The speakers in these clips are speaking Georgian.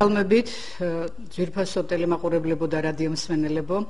ალმებით ძირფასო ტელემაყურებლებო და რადიო მსმენელებო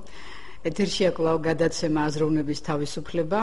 ეთერშია კლავ გადაცემა აზროვნების თავისუფლება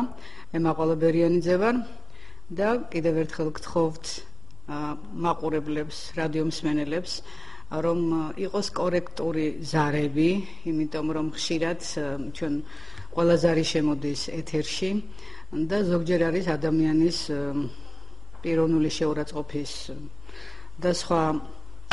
მე მაყოლა ბერიანიძე ვარ და კიდევ ერთხელ გთხოვთ მაყურებლებს რადიო მსმენელებს რომ იყოს კორექტური ზარები იმიტომ რომ ხშირად ჩვენ ყველა ზარი შემოდის ეთერში და ზოგჯერ არის ადამიანის პიროვნული შეურაცხყოფის და სხვა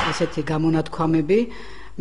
ასეთი გამონათქვამები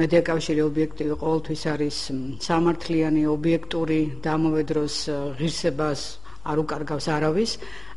მედიაკავშირი ობიექტივი ყოველთვის არის სამართლიანი ობიექტური და ამავედროს ღირსებას არ უკარგავს არავის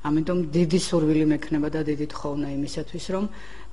ამიტომ დიდი სურვილი მექნება და დიდი თხოვნა იმისათვის რომ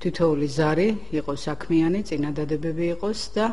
თითოეული ზარი იყოს საქმიანი წინადადებები იყოს და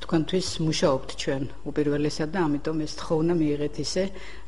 თქვენთვის მუშაობთ ჩვენ უპირველესად და ამიტომ ეს თხოვნა მიიღეთ ისე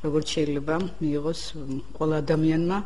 როგორც შეიძლება მიიღოს ყველა ადამიანმა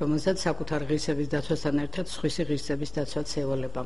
რომელსაც საკუთარ ღირსების დაცვასთან ერთად სხვისი ღირსების დაცვაც ევალება.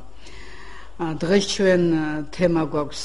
დღეს ჩვენ თემა გვაქვს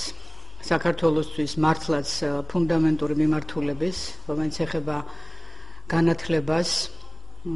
საქართველოსთვის მართლაც ფუნდამენტური მიმართულების, რომელიც ეხება განათლებას,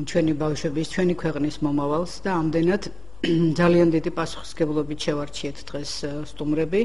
ჩვენი ბავშვების, ჩვენი ქვეყნის მომავალს და ამდენად ძალიან დიდი პასუხისგებლობით შევარჩიეთ დღეს სტუმრები.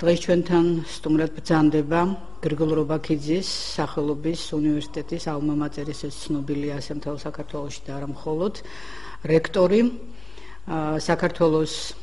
დღეს ჩვენთან სტუმრად ბრძანდება გრიგოლ რობაქიძის სახელობის უნივერსიტეტის ალმა-მატერის ეს ცნობილია ასე მთელ საქართველოში და არა მხოლოდ რექტორი საქართველოს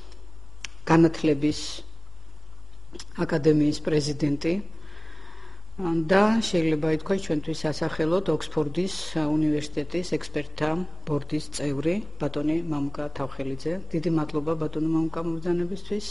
განათლების აკადემიის პრეზიდენტი და შეიძლება ითქვას ჩვენთვის ასახელოთ ოქსფორდის უნივერსიტეტის ექსპერტთა ბორდის წევრი ბატონი მამუკა თავხელიძე. დიდი მადლობა ბატონო მამუკა მოგზანებისთვის.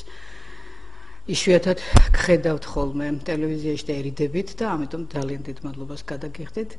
იშვიათად გხედავთ ხოლმე ტელევიზიაში და ერიდებით და ამიტომ ძალიან დიდ მადლობას გადაგიხდით.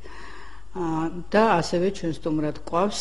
და ასევე ჩვენ სტუმრად ყავს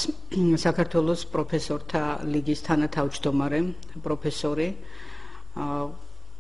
საქართველოს პროფესორთა ლიგის თანათავმჯდომარე პროფესორი.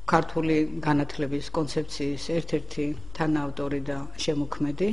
ქართული განათლების კონცეფციის ერთ-ერთი თანაავტორი და შემოქმედი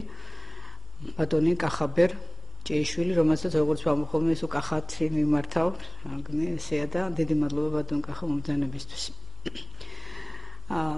ბატონი კახაბერ ჭეიშვილი რომელსაც როგორც ვამოხმე ის უკახათი მიმართავ აგნე ესეა და დიდი მადლობა ბატონ კახა მომძანებისთვის. აა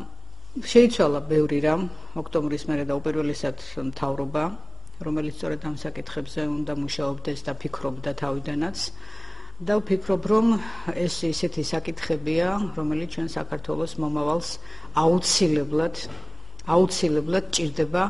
შეიცვალა ბევრი რამ ოქტომბრის მერე და უპირველესად მთავრობა რომელიც სწორედ ამ საკითხებზე უნდა მუშაობდეს და ფიქრობდა თავიდანაც. და ვფიქრობ რომ ეს ისეთი საკითხებია რომელიც ჩვენ საქართველოს მომავალს აუცილებლად აუცილებლად ჭირდება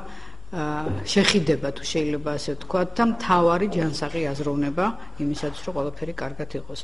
შეხიდება თუ შეიძლება ასე ვთქვა და მთავარი ჯანსაღი აზროვნება იმისაც რომ ყველაფერი კარგად იყოს.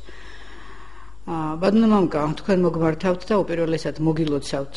აა ბატონო მამკა თქვენ მოგმართავთ და უპირველესად მოგილოცავთ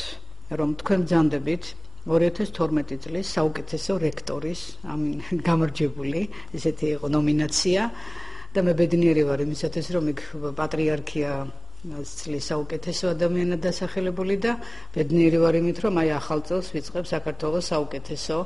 რომ თქვენ ბძანდებით 2012 წლის საუკეთესო რექტორის ამინ გამარჯვებული ესეთი იყო ნომინაცია. და მე ბედნიერი ვარ იმისათვის რომ იქ პატრიარქია წლის საუკეთესო ადამიანად დასახელებული და ბედნიერი ვარ იმით რომ აი ახალ წელს ვიწყებ საქართველოს საუკეთესო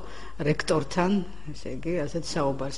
რექტორთან ესე იგი ასეთ საუბარს.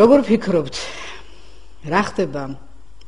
როგორ ფიქრობთ? რა ხდება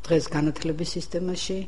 დღეს განათლების სისტემაში?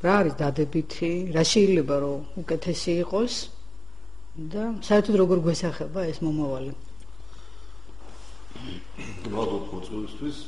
რა არის დადებითი? რა შეიძლება რომ უკეთესი იყოს და საერთოდ როგორ გვესახება ეს მომავალი? მადლობ მოწვევისთვის.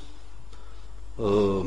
აა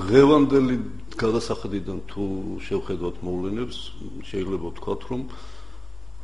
დღევანდელი გადასახედიდან თუ შევხედოთ მოვლენებს, შეიძლება ვთქვათ, რომ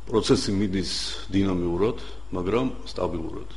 პროცესი მიდის დინამიურად, მაგრამ სტაბილურად.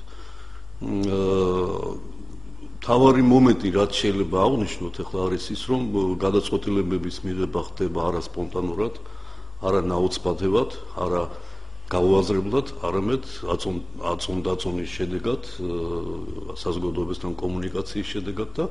აა თავარი მომენტი რაც შეიძლება აღნიშნოთ ახლა არის ის, რომ გადაწყვეტილებების მიღება ხდება არა სპონტანურად, არა ნაუცბადევად, არა გაუაზრებლად, არამედ აწონ აწონ დაწონის შედეგად, საზოგადოებასთან კომუნიკაციის შედეგად და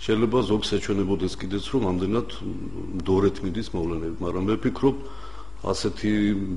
შეიძლება ზოგს ეჩვენებოდეს კიდეც რომ ამდენად დორეთ მიდის მოვლენები, მაგრამ მე ვფიქრობ ასეთი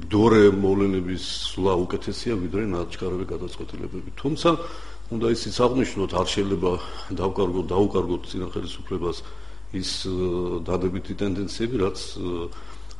დორე მოვლენების სულა უკეთესია ვიდრე ნაჩქარები გადაწყვეტილებები. თუმცა უნდა ისიც აღნიშნოთ, არ შეიძლება დავკარგოთ დაუკარგოთ წინახელისუფლებას ის დადებითი ტენდენციები, რაც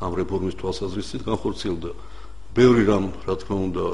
ამ რეფორმის თვალსაზრისით განხორციელდა. ბევრი რამ რა თქმა უნდა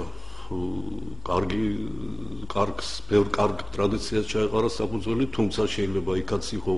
კარგი კარგს ბევრ კარგ ტრადიციას ჩაეყარა საფუძველი თუმცა შეიძლება იქაც იყო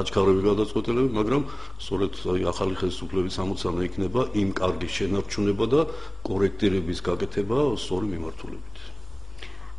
აჩქარები გადაწყვეტილები მაგრამ სწორედ აი ახალი ხელისუფლების ამოცანა იქნება იმ კარგის შენარჩუნება და კორექტირების გაკეთება სწორი მიმართულებით.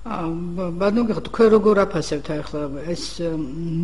აა ბანო თქვენ როგორ აფასებთ? ახლა ეს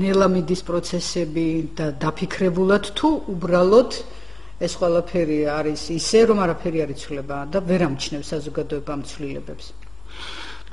ნელამიდის პროცესები და დაფიქრებულად თუ უბრალოდ ეს ყველაფერი არის ისე რომ არაფერი არ იცვლება და ვერ ამჩნევს საზოგადოება მცვლილებებს.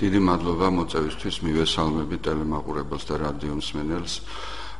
დიდი მადლობა მოწევისთვის, მივესალმები ტელემაყურებელს და რადიო მსმენელს.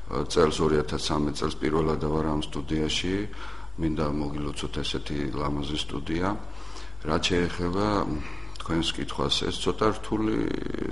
წელს 2013 წელს პირველად ვარ ამ სტუდიაში მინდა მოგილოცოთ ესეთი ლამაზი სტუდია რაც შეეხება თქვენს კითხვას. ეს ცოტა რთული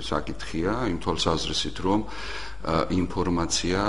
საკითხია იმ თვალსაზრისით რომ ინფორმაცია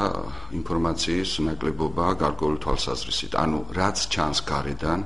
ინფორმაციის ნაკლებობა გარკვეული თვალსაზრისით. ანუ რაც ჩანს გარედან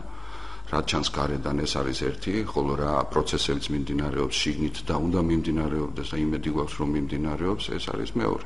რაც ჩანს გარედან ეს არის ერთი ხოლო რა პროცესებიც მიმდინარეობს შიგნით და უნდა მიმდინარეობდეს და იმედი გვაქვს რომ მიმდინარეობს ეს არის მეორე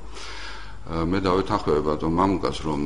მე დავითანხმება რომ მამუკას რომ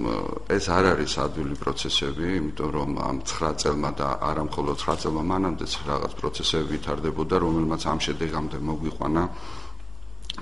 ეს არ არის ადვილი პროცესები, იმიტომ რომ ამ 9 წელმა და არა მხოლოდ 9 წელმა მანამდეც რაღაც პროცესები ვითარდებოდა, რომელმაც ამ შედეგამდე მოგვიყვანა.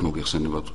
მოგიხსენებათ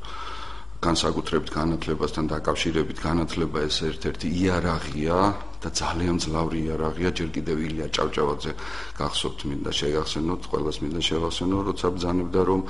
განსაკუთრებით განათლებასთან დაკავშირებით განათლება ეს ერთ-ერთი იარაღია და ძალიან ძლავრი იარაღია. ჯერ კიდევ ილია ჭავჭავაძე გახსოვთ მინდა შეგახსენოთ ყველას მინდა შევახსენო როცა ბძანებდა რომ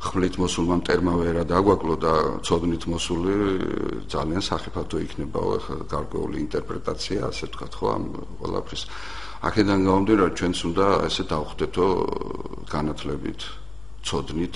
ხმლით მოსულმა მტერმა ვერა დაგვაკლო და ცოდნით მოსული ძალიან სახიფათო იქნება ხო გარკვეული ინტერპრეტაცია ასე ვთქვათ ხო ამ ყველაფრის აქედან გამომდინარე ჩვენც უნდა ესე დავხვდეთო განათლებით ცოდნით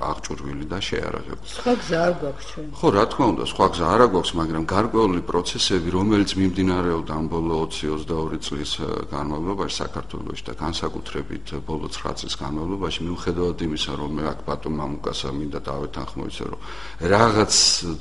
აღჭურვილი და შეარაღებული. სხვა გზა არ გვაქვს ჩვენ. ხო, რა თქმა უნდა, სხვა გზა არ გვაქვს, მაგრამ გარკვეული პროცესები, რომელიც მიმდინარეობდა ამ ბოლო 20-22 წლის განმავლობაში საქართველოში და განსაკუთრებით ბოლო 9 წლის განმავლობაში, მიუხედავად იმისა, რომ მე აქ ბატონ მამუკასა მინდა დავეთანხმოიცე, რომ რაღაც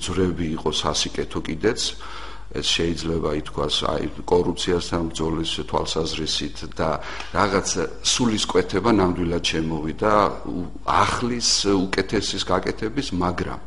ძრები იყო სასიკეთო კიდეც, ეს შეიძლება ითქვას აი კორუფციასთან ბრძოლის თვალსაზრისით და რაღაც სულისკვეთება ნამდვილად შემოვიდა ახლის უკეთესის გაკეთების მაგრამ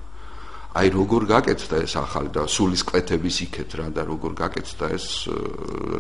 აი როგორ გაკეთდა ეს ახალი და სულისკვეთების იქეთ რა და როგორ გაკეთდა ეს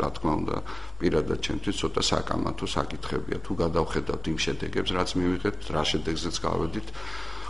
რა თქმა უნდა პირადად ჩემთვის ცოტა საკამათო საკითხებია თუ გადავხედავთ იმ შედეგებს რაც მივიღეთ რა შედეგზეც გავედით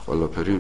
ყველაფერი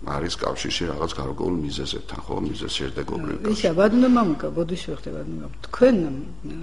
არის კავშირში რაღაც გარკვეულ მიზეზებთან, ხო, მიზეზ შედეგობრივ კავშირში. ისა, ბადნო მამუკა, ბოდიში ხდება, ნუ თქვენ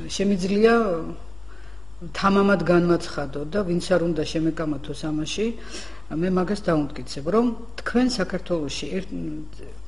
შემიძლია თამამად განმაცხადო და ვინც არ უნდა შემეკამათოს ამაში, მე მაგას დაუნტკიცებ, რომ თქვენ საქართველოსში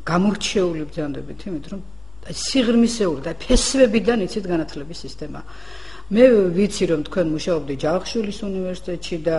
გამორჩეული ბრძანდებით, იმით რომ სიღრმისეული და ფესვებიდან იცით განათლების სისტემა. მე ვიცი რომ თქვენ მუშაობდი ჯავახიშვილის უნივერსიტეტში და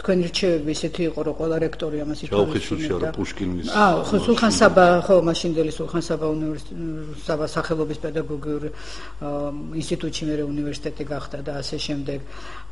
თქვენი რჩევები ისეთი იყო რომ ყველა რექტორი ამას ითხოვდა ჯავახიშვილში არა პუშკინის აა ხო სულხან-საბა ხო მაშინდელი სულხან-საბა უნივერსიტეტი სახელობის პედაგოგიური ინსტიტუტში მე უნივერსიტეტი გახდა და ასე შემდეგ.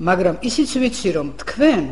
მაგრამ ისიც ვიცი რომ თქვენ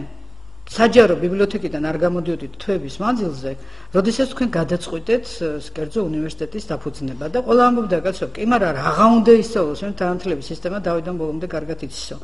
საჯარო ბიბლიოთეკიდან არ გამოდიოდით თვების მანძილზე, როდესაც თქვენ გადაწყვიტეთ სკერძო უნივერსიტეტის დაფუძნება და ყველა ამბობდა კაცო, კი მაგრამ რაღა უნდა ისწავლოს, რომ თანათლების სისტემა დავიდან ბოლომდე კარგად იცისო.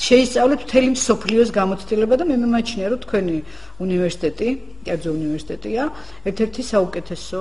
შეისწავლეთ მთელი მსოფლიოს გამოცდილება და მე მიმაჩნია, რომ თქვენი უნივერსიტეტი, კერძო უნივერსიტეტია, ერთ-ერთი საუკეთესო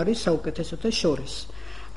არის საუკეთესოთა შორის.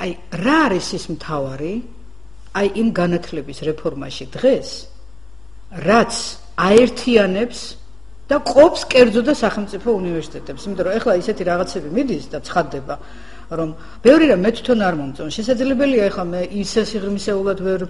აი, რა არის ის მთავარი? აი, იმ განათლების რეფორმაში დღეს, რაც აერთიანებს და ყოფს კერძო და სახელმწიფო უნივერსიტეტებს. იმიტომ რომ ეხლა ისეთი რაღაცები მიდის და ცხადდება, რომ ბევრი რამ მე თვითონ არ მომწონს. შესაძლებელია ეხლა მე ისე სიღრმისეულად ვერ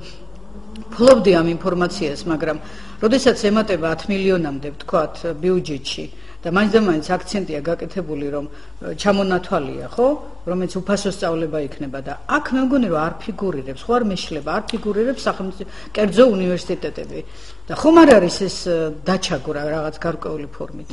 ფლობდი ამ ინფორმაციას, მაგრამ როდესაც ემატება 10 მილიონამდე, ვთქვათ, ბიუჯეტში, მაინც და მაინც აქცენტია გაკეთებული რომ ჩამონათვალია ხო? რომელიც უფასო სწავლება იქნება და აქ მე მგონი რომ არ ფიგურირებს ხო? არ მეშლება არ ფიგურირებს სახელმწიფო კერძო უნივერსიტეტები. და ხომ არ არის ეს დაჩაგვრა რაღაც გარკვეული ფორმით?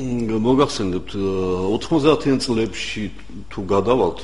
მოგახსენებთ 90-იან წლებში თუ გადავალთ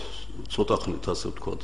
ცოტა ხნით ასე ვთქვათ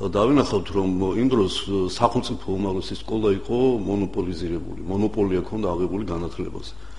დავინახავთ რომ იმ დროს სახელმწიფო უმაღლესი სკოლა იყო მონოპოლიზირებული მონოპოლია ქონდა აღებული განათლებაზე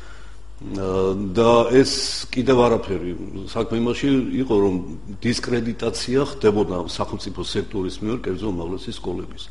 და ეს კიდევ არაფერი. საქმე იმაში იყო რომ დისკრედიტაცია ხდებოდა სახელმწიფო სექტორის მიერ კერძო უმაღლესი სკოლების.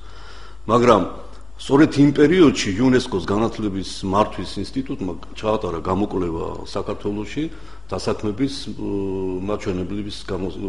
მაგრამ სწორედ იმ პერიოდში იუნესკოს განათლების მართვის ინსტიტუტმა ჩაატარა გამოკვლევა საქართველოსში დასაქმების მაჩვენებლების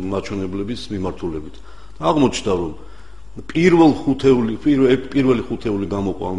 მაჩვენებლების მიმართულებით. აღმოჩნდა რომ პირველ ხუთეული პირველი ხუთეული გამოყვა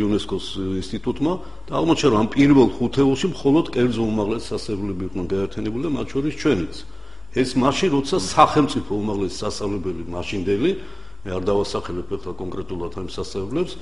იუნესკოს ინსტიტუტმა და აღმოჩნდა რომ პირველ ხუთეულში მხოლოდ კერძო უმაღლეს სასწავლებლები იყვნენ გაერთიანებული და მათ შორის ჩვენიც. ეს მაშინ როცა სახელმწიფო უმაღლეს სასწავლებელი მაშინდელი მე არ დავასახელებ ახლა კონკრეტულად ამ სასწავლებლებს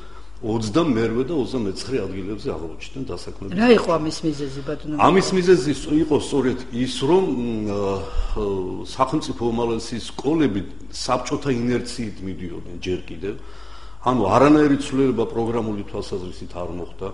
22 და 29 ადგილებზე აღმოჩნდნენ დასაქმებები. რა იყო ამის მიზეზი ბატონო? ამის მიზეზი იყო სწორედ ის, რომ სახელმწიფო უმაღლესი სკოლები საბჭოთა ინერციით მიდიოდნენ ჯერ კიდევ. ანუ არანაირი ცვლილება პროგრამული თვალსაზრისით არ მოხდა.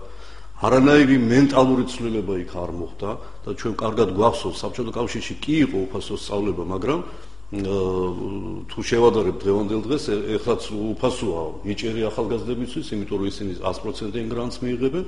არანაირი მენტალური ცვლილება იქ არ მოხდა და ჩვენ კარგად გვახსოვს საბჭოთა კავშირში კი იყო უფასო სწავლება, მაგრამ თუ შევადარებ დღევანდელ დღეს ეხლაც უფასოა მიჭერი ახალგაზრდებისთვის, იმიტომ რომ ისინი 100%-იან გრანტს მიიღებენ,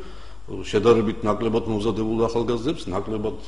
შედარებით ნაკლებად მომზადებული ახალგაზრდებს, ნაკლებად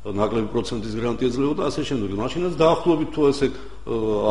ნაკლები პროცენტის გრანტი ეძლევა და ასე შემდეგ. მაშინაც დაახლოებით თუ ესე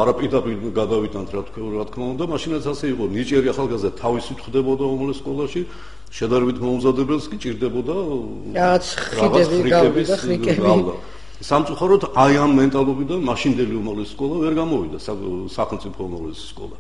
არაპირდაპირ გადავიტანთ რა თქმა უნდა, რა თქმა უნდა, მაშინაც ასე იყო. ნიჭიერი ახალგაზრდა თავისი ხდებოდა უმოლეს სკოლაში, შედარებით მომზადებელს კი ჭირდებოდა რაღაც ხიდები გავიდა, ხიდები. სამწუხაროდ აი ამ მენტალობიდან მაშინდელი უმაღლესი სკოლა ვერ გამოვიდა სახელმწიფო უმაღლესი სკოლა.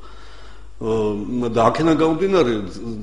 და აქედან გამომდინარე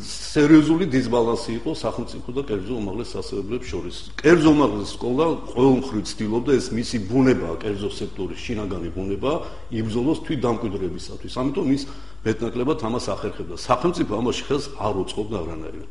სერიოზული დისბალანსი იყო სახელმწიფო და კერძო უმაღლეს სასწავლებლებს შორის. კერძო უმაღლეს სკოლა ყოველმხრივ ცდილობდა ეს მისი ბუნება, კერძო სექტორის შინაგანი ბუნება იბრძოლოს თვით დამკვიდრებისათვის. ამიტომ ის მეტნაკლებად ამას ახერხებდა. სახელმწიფო ამაში ხელს არ უწყობდა არანაირად.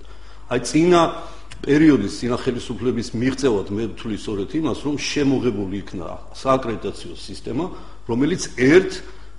აი წინა პერიოდის წინა ხელისუფლების მიღწევად მე ვთვლი სწორედ იმას, რომ შემოღებული იქნა სააკრედიტაციო სისტემა, რომელიც ერთ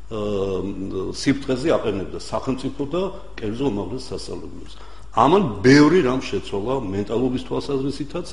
სიფრთხეზე აყენებდა სახელმწიფო და კერძო უმაღლეს სასწავლებლებს. ამან ბევრი რამ შეცვალა მენტალობის თვალსაზრისითაც,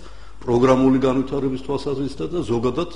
პროგრამული განვითარების თვალსაზრისითაც და ზოგადად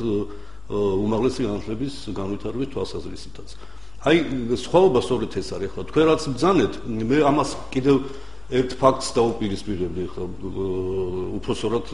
უმაღლესი განათლების განვითარების თვალსაზრისითაც. აი, სხვაობა სწორედ ეს არის. ახლა თქვენ რაც ბძანეთ, მე ამას კიდევ ერთ ფაქტს დაუპირისპირებდი ახლა უფროსორად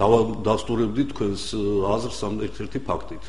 დავასტურებდი თქვენს აზრს ამ ერთ-ერთი ფაქტით.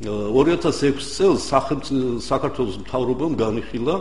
2006 წელს საქართველოს მთავრობამ განიხილა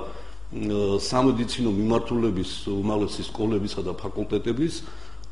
სამედიცინო მიმართულების უმაღლესი სკოლებისა და ფაკულტეტების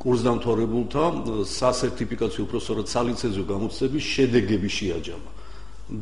კურსდამთავრებულთა სასერტიფიკაციო პროფესორად სალიცენზიო გამოცდების შედეგები შეაჯამა.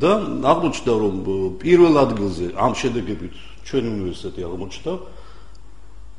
და აღმოჩნდა რომ პირველ ადგილზე ამ შედეგებით ჩვენი უნივერსიტეტი აღმოჩნდა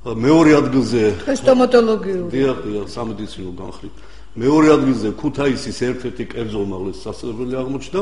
მეორე ადგილზე სტომატოლოგიური დიახ დიახ სამედიცინო განხრით. მეორე ადგილზე ქუთაისის ერთ-ერთი კერძო უმაღლესი სასწავლებელი აღმოჩნდა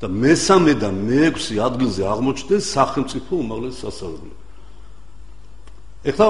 და მესამე და მეექვსე ადგილზე აღმოჩნდეს სახელმწიფო უმაღლესი სასწავლებელი. ეხლა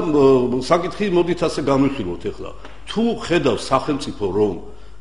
საკითხი მოდით ასე გამიხილოთ ეხლა. თუ ხედავ სახელმწიფო რომ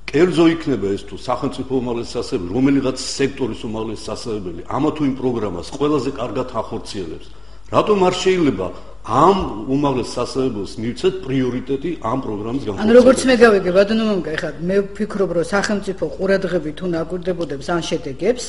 კერძო იქნება ეს თუ სახელმწიფო უმაღლესი სასწავლებელი რომელიღაც სექტორის უმაღლესი სასწავლებელი ამა თუ იმ პროგრამას ყველაზე კარგად ახორციელებს რატომ არ შეიძლება ამ უმაღლეს სასწავლებელს მივცეთ პრიორიტეტი ამ პროგრამის განხორციელებას. ანუ როგორც მე გავიგე, ბატონო მომგა, ხა მე ვფიქრობ, რომ სახელმწიფო ყურადღებით თუ ნაკურდებოდებს ან შედეგებს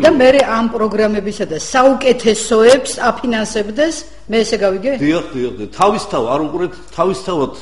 და მე ამ პროგრამებისა და საუკეთესოებს აფინანსებდეს, მე ესე გავიგე? დიახ, დიახ, თავისთავად არ უყურეთ თავისთავად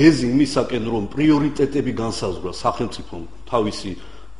გეზი იმისაკენ, რომ პრიორიტეტები განსაზღვრა სახელმწიფო თავისი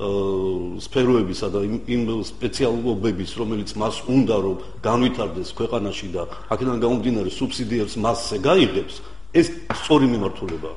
სფეროებისა და იმ სპეციალობების, რომელიც მას უნდა რომ განვითარდეს ქვეყანაში და აქედან გამომდინარე სუბსიდიებს მასზე გაიღებს, ეს სწორი მიმართულებაა.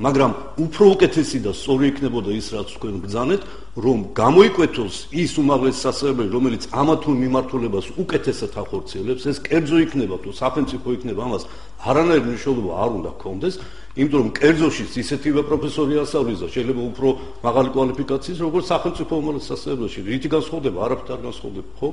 მაგრამ უფრო უკეთესი და სწორი იქნებოდა ის, რაც თქვენ ბძანეთ, რომ გამოიკვეთოს ის უმაღლესი სასწავლებელი, რომელიც ამა თუ მიმართულებას უკეთესად ახორციელებს, ეს კერძო იქნება თუ საფენციფო იქნება, ამას არანაირი მნიშვნელობა არ უნდა ქონდეს. იმიტომ რომ კერძოში ისეთივე პროფესორი ასწავლის და შეიძლება უფრო მაღალი კვალიფიკაციის როგორც სახელმწიფო უნივერსიტეტებში რითი განსხვავდება? არაფერ არ განსხვავდება ხო?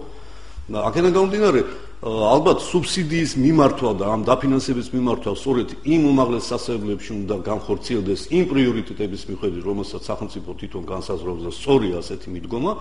აქედან გამომდინარე ალბათ სუბსიდიის მიმართვა და ამ დაფინანსების მიმართვა სწორედ იმ უმაღლეს სასწავლებლებში უნდა განხორციელდეს იმ პრიორიტეტების მიხედვით რომელსაც სახელმწიფო თვითონ განსაზღვრავს და სწორია ასეთი მიდგომა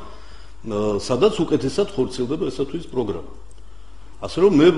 სადაც უკეთესად ხორციელდება ესა თუ ის პროგრამა ასე რომ მე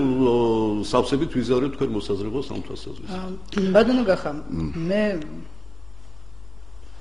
სავსებით ვიზარებ თქვენ მოსაზრებას ამ თვალსაზრისით. ბატონო გახა მე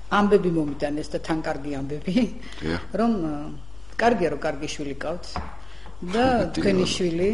ამბები მომიტანეს და თან კარგი ამბები რომ კარგია რომ კარგი შვილი ყავთ და თქვენი შვილი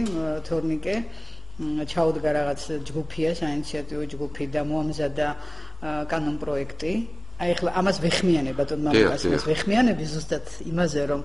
თორნიკე ჩაუდგა რაღაც ჯგუფია საინიციატივო ჯგუფი და მოამზადა კანონ პროექტი აი ახლა ამას ვეხმიანებ ბატონ მამაკაცს მას ვეხმიანები ზუსტად იმაზე რომ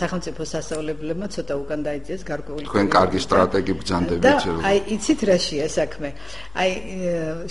სახელმწიფო სასწავლებლებმა ცოტა უკან დაიწეს გარკვეული თქვენ კარგი სტრატეგი ბრძანდებით რომ? აი იცით რაშია საქმე? აი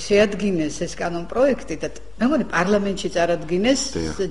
შეადგინეს ეს კანონ პროექტი და მე მგონი პარლამენტში წარადგინეს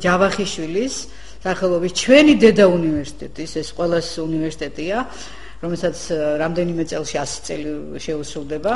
ჯავახიშვილის სახელობის ჩვენი დედა უნივერსიტეტის ეს ყველას უნივერსიტეტია რომელსაც რამდენიმე წელში 100 წელი შეუსრულდება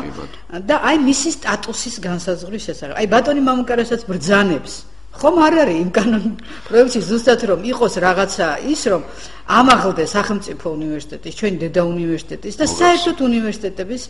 და აი მისი სტატუსის განსაზღვრის შესახებ. აი ბატონი მამუკარასაც ბრძანებს. ხომ არ არის იმ კანონ პროექტში ზუსტად რომ იყოს რაღაცა ის რომ ამაღლდეს სახელმწიფო უნივერსიტეტის, ჩვენი დედა უნივერსიტეტის და საერთოდ უნივერსიტეტების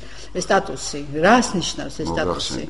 სტატუსი. რას ნიშნავს ეს სტატუსი?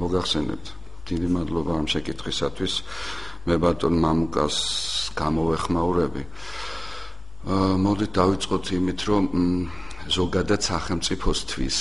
მოგახსენებთ. დიდი მადლობა ამ შეკითხვისათვის. მე ბატონ მამუკას გამოვეხმაურები. მოდით დავიწყოთ იმით, რომ ზოგადად სახელმწიფოსთვის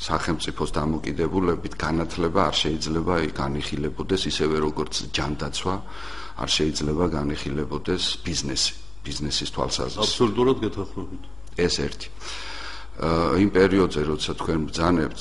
სახელმწიფოს დამოკიდებულებით განათლება არ შეიძლება განიხილებოდეს ისევე როგორც ჯანდაცვა, არ შეიძლება განიხილებოდეს ბიზნესი. ბიზნესის თვალსაზრისით. აბსოლუტურად გეთანხმებით. ეს ერთი. აა იმ პერიოდზე, როცა თქვენ ბძანებთ,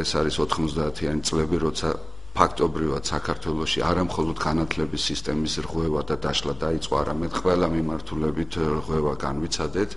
ეს არის 90-იანი წლები, როცა ფაქტობრივად საქართველოში არამხოლოდ განათლების სისტემის რღვევა და დაშლა დაიწყო, არამედ ყველა მიმართულებით რღვევა განვიცადეთ.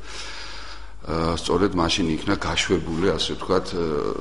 სწორედ მაშინ იქნა გაშვებული ასე ვთქვათ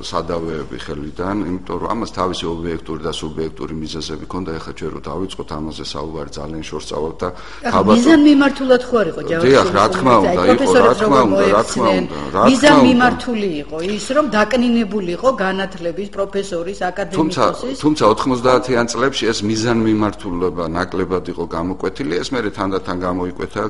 სადავეები ხელიდან, იმიტომ რომ ამას თავისი ობიექტური და სუბიექტური მიზეზები ჰქონდა, ეხლა ჩვენ რო დავიწყოთ ამაზე საუბარი ძალიან შორს წავალთ და ხალხო მიზან მიმართულად ხო არ იყო ჯავახი? დიახ, რა თქმა უნდა, იყო რა თქმა უნდა, რა თქმა უნდა. მიზან მიმართული იყო ის, რომ დაკნინებული იყო განათლების პროფესორის, აკადემიკოსის. თუმცა 90-იან წლებში ეს მიზან მიმართულება ნაკლებად იყო გამოკვეთილი, ეს მე თანდათან გამოიკვეთა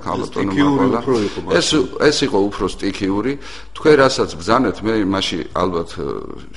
ქალბატონო მაღლა. ეს ეს იყო უფრო სტიქი აქტიური თქვენ რასაც ბზანეთ მე იმაში ალბათ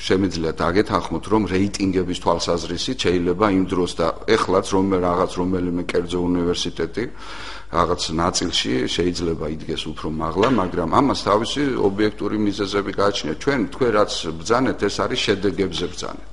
შემიძლია დაგეთანხმოთ რომ რეიტინგების თვალსაზრისით შეიძლება იმ დროს და ეხლაც რომ რაღაც რომელიმე კერძო უნივერსიტეტი რაღაც ნაწილში შეიძლება იდგეს უფრო მაღლა მაგრამ ამას თავისი ობიექტური მიზეზები გააჩნია. ჩვენ თქვენ რაც ბზანეთ ეს არის შედეგებზე ბზანეთ.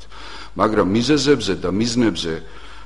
მაგრამ მიზეზებზე და მიზნებზე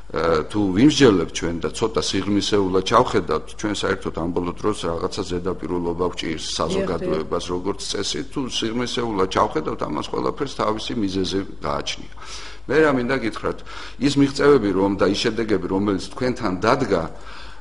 თუ ვიმსჯელებთ ჩვენ და ცოტა სიღრმისეულად ჩავხედავთ, ჩვენ საერთოდ ამ ბოლო დროს რაღაცა ზედაპირულობა გვჭირს საზოგადოებას, როგორც წესი, თუ სიღრმისეულად ჩავხედავთ, ამას ყველაფერს თავისი მიზეზი გააჩნია. მე რა მინდა გითხრათ, ის მიღწევები რომ და ის შედეგები, რომელიც თქვენთან დადგა,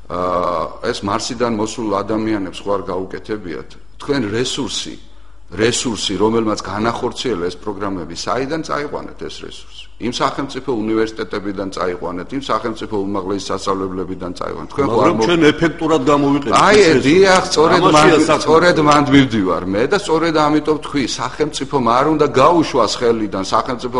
აა ეს მარსიდან მოსულ ადამიანებს ხوار გაუკეთებიათ. თქვენ რესურსი რესურსი რომელმაც განახორციელა ეს პროგრამები საიდან წაიყვანეთ ეს რესურსი იმ სახელმწიფო უნივერსიტეტებიდან წაიყვანეთ, იმ სახელმწიფო უმაღლესი სასწავლებლებიდან წაიყვანეთ. თქვენ ხო არ მოგ ჩვენ ეფექტურად გამოვიყენეთ. აი, დიახ, სწორედ მან სწორედ მან მივდივარ მე და სწორედ ამიტომ თქვი, სახელმწიფო არ უნდა გაუშვას ხელიდან, სახელმწიფო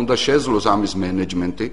უნდა შეძლოს ამის მენეჯმენტი.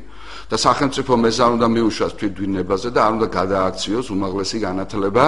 და სახელმწიფო მეზარ უნდა მიუშვას თვითვინებაზე და არ უნდა გადააქციოს უმაღლესი განათლება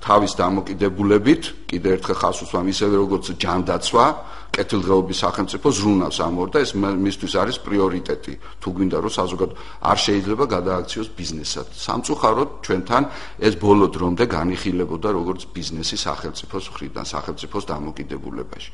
თავის დამოკიდებულებით, კიდე ერთხელ ხას უსვამ ისევე როგორც ჯანდაცვა, კეთილდღეობის სახელმწიფო ზრუნავს ამ ორ და ეს მისთვის არის პრიორიტეტი. თუ გვინდა რომ საზოგადო არ შეიძლება გადააქციოს ბიზნესად. სამწუხაროდ ჩვენთან ეს ბოლო დრომდე განიხილებოდა როგორც ბიზნესი სახელმწიფოს მხრიდან, სახელმწიფოს დამოკიდებულებაში.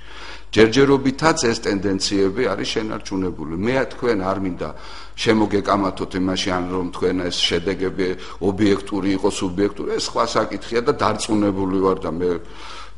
ჯერჯერობითაც ეს ტენდენციები არის შენარჩუნებული. მე თქვენ არ მინდა შემოგეკამათოთ იმაში ან რომ თქვენ ეს შედეგები ობიექტური იყოს, სუბიექტური, ეს სხვა საკითხია და დარწმუნებული ვარ და მე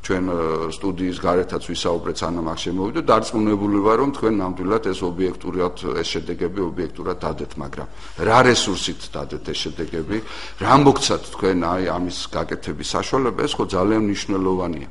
ჩვენ სტუდიის გარეთაც ვისაუბრეთ სანამ აქ შემოვიდეთ დარწმუნებული ვარ რომ თქვენ ნამდვილად ეს ობიექტურად ეს შედეგები ობიექტურად დადეთ მაგრამ რა რესურსით დადეთ ეს შედეგები? რა მოგცათ თქვენ აი ამის გაკეთების საშუალება? ეს ხო ძალიან მნიშვნელოვანია.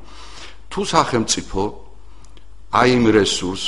თუ სახელმწიფო აი იმ რესურს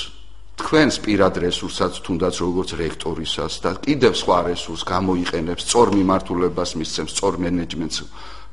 თქვენს პირად რესურსაც თუნდაც როგორც რექტორისას და კიდევ სხვა რესურს გამოიყენებს სწორ მიმართულებას მისცემს სწორ მენეჯმენტს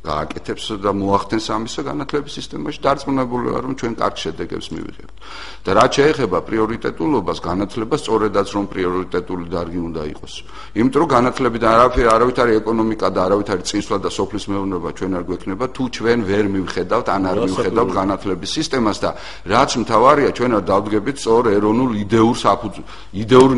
გააკეთებს და მოახდენს ამისა განათლების სისტემაში დარწმუნებული ვარ რომ ჩვენ კარგ შედეგებს მივიღებთ. და რაც შეეხება პრიორიტეტულობას, განათლება სწორედაც რომ პრიორიტეტული დარგი უნდა იყოს. იმიტომ რომ განათლებიდან არაფერი არავითარი ეკონომიკა და არავითარი წინსვლა და სოფლის მეურნეობა ჩვენ არ გვექნება თუ ჩვენ ვერ მივხედავთ ან არ მივხედავთ განათლების სისტემას და რაც მთავარია ჩვენ არ დავდგებით სწორ ეროვნულ იდეურ საფუძ იდეურ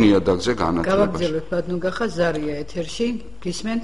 ნიადაგზე განათლებას. გავაგზავნებთ ბატონგახა ზარია ეთერში გისმენთ?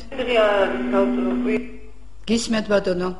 გისმენთ ბატონო.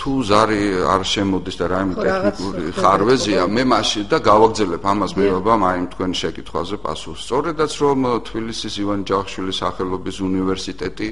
თუ ზარი არ შემოდის და რაიმე ტექნიკური ხარვეზია მე მაშინ და გავაგზელებ ამას მეუბნება მაიმ თქვენ შეკითხვაზე პასუხს. სწორედაც რომ თბილისის ივან ჯავახიშვილის სახელობის უნივერსიტეტი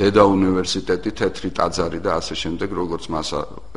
დედა უნივერსიტეტი თეთრი ტაძარი და ასე შემდეგ როგორც მას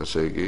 ესე იგი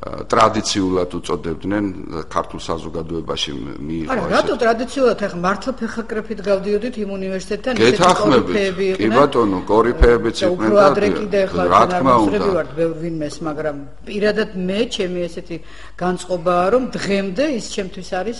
ტრადიციულად უწოდებდნენ ქართულ საზოგადოებაში მიიღო ეს. არა, რატო ტრადიციულად ახლა მართლა ფეხაკრეფით გავდიოდით იმ უნივერსიტეტთან ისეთი კორიფეები იყვნენ? კი ბატონო, კორიფეებიც იყვნენ და ადრე კიდე ახლა თანამშრომლები ვართ ბევრ ვინმეს, მაგრამ პირადად მე ჩემი ესეთი განწყობაა, რომ დღემდე ის ჩემთვის არის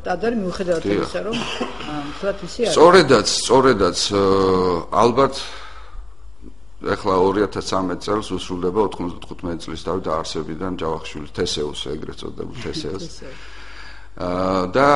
ტადარი მიუხედავად იმისა, რომ თქვათ ისი არის. სწორედაც, სწორედაც ალბათ ეხლა 2013 წელს უსრულდება 95 წლის თავი დაარსებიდან ჯავახიშვილის თესეუს ეგრეთ წოდებული თესეუს აა და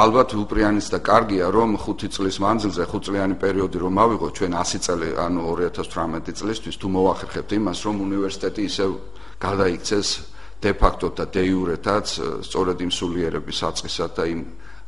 ალბათ უპრიანიც და კარგია რომ 5 წლის მანძილზე 5 წლიანი პერიოდი რომ ავიღოთ ჩვენ 100 წელი ანუ 2018 წლისთვის თუ მოახერხებთ იმას რომ უნივერსიტეტი ისევ გადაიქცეს დე ფაქტო და დე იურეთაც სწორედ იმ სულიერების საწყისად და იმ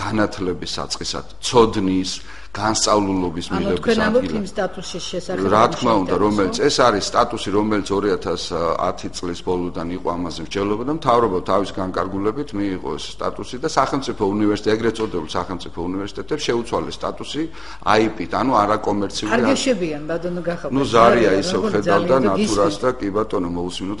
განათლების საწყისად, ცოდნის, განსწავლულობის მიღების ადგილი. ანუ თქვენ ამბობთ იმ სტატუსის შესახებ. რა თქმა უნდა, რომელიც ეს არის სტატუსი, რომელიც 2010 წლის ბოლოდან იყო ამაზე მსჯელობა და მთავრობა თავის განკარგულებით მიიღო ეს სტატუსი და სახელმწიფო უნივერსიტეტი, ეგრეთ წოდებული სახელმწიფო უნივერსიტეტებს შეუცვალეს სტატუსი IP-ით, ანუ არაკომერციული. არ გეშებიან, ბატონო გახაბა. ნუ ზარია ისე ხედავ და ნატურას და კი ბატონო მოусმინოთ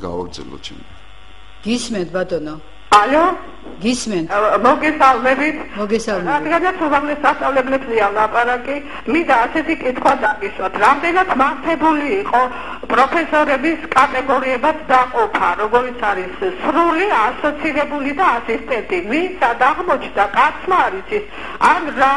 გავაგრძელოთ ჩემი. გისმენთ ბატონო? ალო გისმენთ მოგესალმებით. მოგესალმებით. რადგანაც უღალეს სასწავლებლებში ალაპარაკი მინდა ასეთი კითხვა დაგისვათ რამდენად მართებული იყო პროფესორების კატეგორიებად დაყოფა როგორიც არის სრული ასოცირებული და ასისტენტი? ვინცად აღმოჩნდა კაცმა არის ის ან რა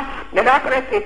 რა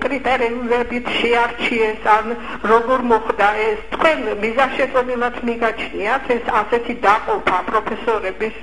კრიტერიუმებით შეარჩიეს ან როგორ მოხდა ეს. თქვენ მიზანშეწონილად მიგაჩნიათ ეს ასეთი დაყოფა პროფესორების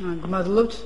გმადლობთ.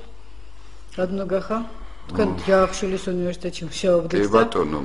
რადგან გახა? თქვენ ჯავახიშვილის უნივერსიტეტში მუშაობდით და კი ბატონო,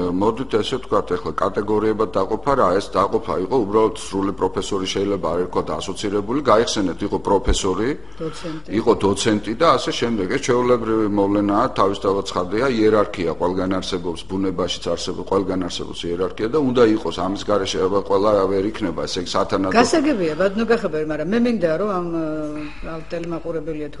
მოდით ესე ვთქვათ, ახლა კატეგორიებად დაყოფა რა, ეს დაყოფა იყო უბრალოდ სრული პროფესორი შეიძლება არ ერქვა და ასოცირებული, გაიხსენეთ, იყო პროფესორი, დოცენტი. იყო დოცენტი და ასე შემდეგ. ეს ჩვეულებრივი მოვლენაა, თავისთავად ცხადია, იერარქია ყველგან არსებობს, ბუნებაშიც არსებობს ყველგან არსებობს იერარქია და უნდა იყოს ამის გარეშე ყველა ვერ იქნება ესე სათანადო. გასაგებია, ბატონო გახაბერ, მაგრამ მე მინდა რომ ამ ტელემაყურებელია თუ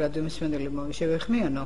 რადიო მსმენელი მოვიშევეხმიანო.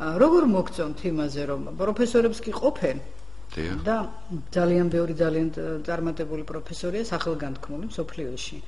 როგორ მოგწონთ იმაზე რომ პროფესორებს კი ყოფენ? და ძალიან ბევრი ძალიან წარმატებული პროფესორია სახელგანთქმული სოფლიოში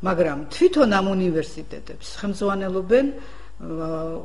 მაგრამ თვითონ ამ უნივერსიტეტებს ხელმძღვანელობენ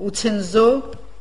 უცენზო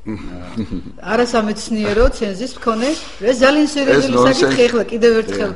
არასამეცნიერო ცენზის მქონე. ეს ძალიან სერიოზული საკითხი ახლა კიდევ ერთხელ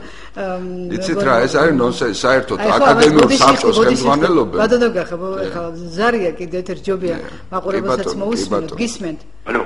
იცით რა ეს არის ნონსენსი საერთოდ აკადემიურ საბჭოს ხელმძღვანელობენ. ბატონო გახაბო ახლა ზარია კიდევ ერთ ჯობია მაყურებელსაც მოусმინოთ გისმენთ. ანუ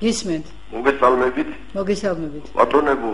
გისმენთ. მოგესალმებით. მოგესალმებით. ბატონებო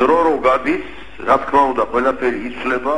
დრო რო გადის რა თქმა უნდა ყველაფერი იცლება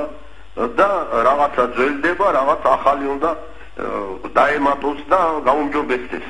და რაღაცა ძველდება რაღაც ახალი უნდა დაემატოს და გაუმჯობესდეს.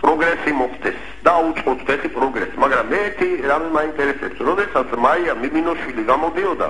პროგრესი მოხდეს და უწყოთ ფეხი პროგრესი მაგრამ მე ერთი რამე მაინტერესებს როდესაც მაია მიმინოშვილი გამოდიოდა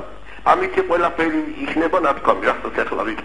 ამით ყველაფერი იქნება ნათქვამი რასაც ახლა ვიყ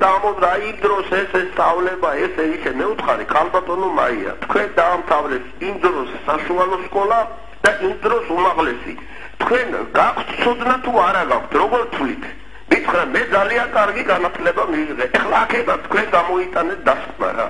და ამოდრა იმ დროს ეს ეს სწავლება ესე ისე მე ვთხარი ქალბატონო მაია. თქვენ დაამთავრეს იმ დროს საშუალო სკოლა და იმ დროს უმაღლესი. თქვენ გაქვთ ცოდნა თუ არა გაქვთ როგორ თვლით? მითხრა მე ძალიან კარგი განათლება მიიღე. ეხლა აქება თქვენ გამოიტანეთ დასკვნა რა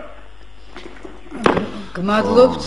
გმადლობთ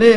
მე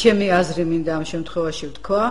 ჩემი აზრი მინდა ამ შემთხვევაში ვთქვა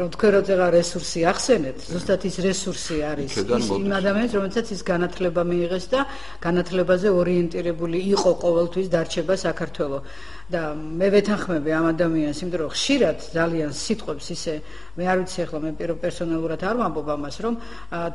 რომ თქვენ როცა რესურსი ახსენეთ, ზუსტად ის რესურსი არის ის იმ ადამიანს, რომელსაც ის განათლება მიიღეს და განათლებაზე ორიენტირებული იყო ყოველთვის დარჩება საქართველოს. და მე ვეთანხმები ამ ადამიანს, იმიტომ რომ ხშირად ძალიან სიტყვებს ისე მე არ ვიცი ახლა მე პერსონალურად არ ვამბობ ამას, რომ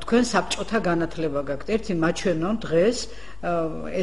თქვენ საბჭოთა განათლება გაქვთ. ერთი მაჩვენო დღეს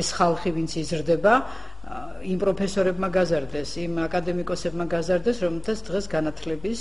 ეს ხალხი ვინც იზრდება იმ პროფესორებმა გაზარდეს, იმ აკადემიკოსებმა გაზარდეს, რომელთაც დღეს განათლების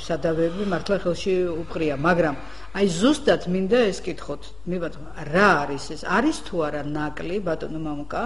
სადავეები მართლა ხელში უყრია, მაგრამ აი ზუსტად მინდა ეს კითხოთ, მე ბატონო, რა არის ეს? არის თუ არა ნაკლი ბატონო მამუკა,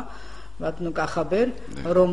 ბატონო კახაბერ, რომ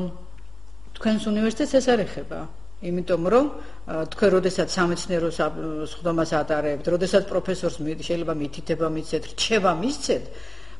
თქვენს უნივერსიტეტს ეს არ ეხება? იმიტომ რომ თქვენ როდესაც სამეცნიერო სხდომას ატარებთ, როდესაც პროფესორს შეიძლება მითითება მიცეთ, რჩევა მისცეთ,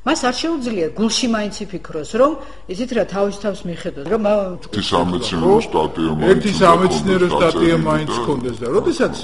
მას არ შეუძლია გულში მაინც იფიქროს, რომ ისიც რა თავის თავს მიხედოს, რომ ერთი სამეცნიერო სტატია მაინც ერთი სამეცნიერო სტატია მაინც კონდეს და როდესაც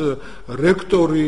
რექტორი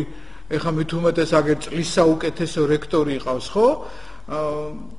ეხა მით უმეტეს აგერ წლის საუკეთესო რექტორი იყავს, ხო? აა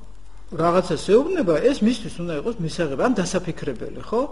რაღაცას ეუბნება, ეს მისთვის უნდა იყოს მისაღები, ან დასაფიქრებელი, ხო?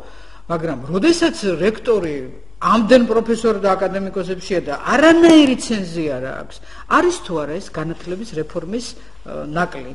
მაგრამ როდესაც რექტორი ამდენ პროფესორ და აკადემიკოსებშია და არანაირი ცენზია რა აქვს, არის თუ არა ეს განათლების რეფორმის ნაკლი?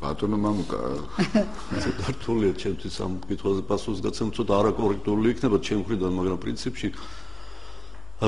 ბატონო მამუკა ცოტა რთულია ჩემთვის ამ კითხვაზე პასუხს გაცემ ცოტა არაკორექტული იქნება ჩემ მხრიდან მაგრამ პრინციპში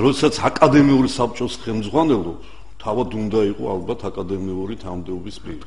როდესაც აკადემიური საბჭოს ხელმძღვანელობ თავად უნდა იყოს ალბათ აკადემიური თანამდებობის პირი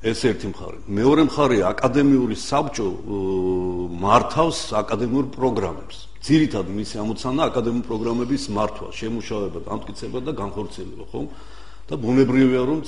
ეს ერთი მხარე. მეორე მხარე აკადემიური საბჭო მართავს აკადემიურ პროგრამებს. ძირითადად მისი ამოცანა აკადემიური პროგრამების მართვა შემუშავება დამტკიცება და განხორციელება ხო და ბუნებრივია რომ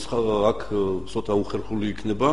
აქ ცოტა უხერხული იქნება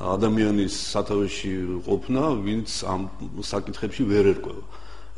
ადამიანის სათავეში ყოფნა, ვინც ამ საკითხებში ვერ ერკვევა.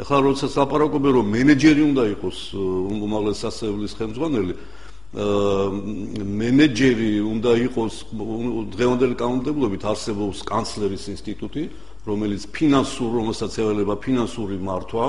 ახლა როდესაც ლაპარაკობენ რომ მენეჯერი უნდა იყოს უმაღლეს სასწავლებლის ხელმძღვანელი, მენეჯერი უნდა იყოს დღევანდელი კანონმდებლობით არსებობს კანცლერის ინსტიტუტი, რომელიც ფინანსურ რომელსაც ევალება ფინანსური მართვა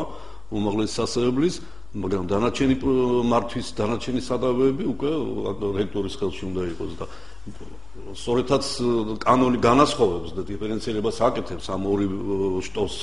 უმაღლეს სასწავლებლის მაგრამ დანარჩენი მართვის დანარჩენი სადავეები უკვე რექტორის ხელში უნდა იყოს და სწორედაც კანონი განასხვავებს და დიფერენცირებას აკეთებს ამ ორი შტოს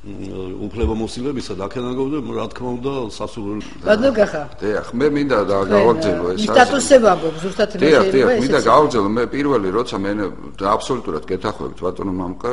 უფლებამოსილებისა და აქედან რა თქმა უნდა სასურველი ბადო გახა. დიახ მე მინდა და გავაგზავნო ეს სტატუსება გვაქვს ზუსტად მე შეიძლება დიახ მინდა გავაგზავნო მე პირველი როცა მე აბსოლუტურად გეთახმებით ბატონო მამკა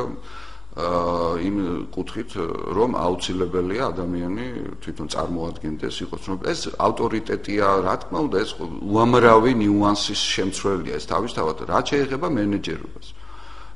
იმ კუთხით რომ აუცილებელია ადამიანი თვითონ წარმოადგენდეს იყოს რომ ეს ავტორიტეტია რა თქმა უნდა ეს უამრავი ნიუანსის შემცველია. ეს თავისთავად რა შეიძლება მენეჯერობას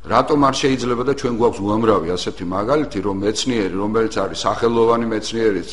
რატომ არ შეიძლება და ჩვენ გვაქვს უამრავი ასეთი მაგალითი რომ მეცნიერი რომელიც არის სახელოვანი მეცნიერიც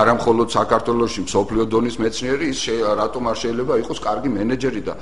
არამხოლოდ საქართველოსში მსოფლიო დონის მეცნიერი ის რატომ არ შეიძლება იყოს კარგი მენეჯერი და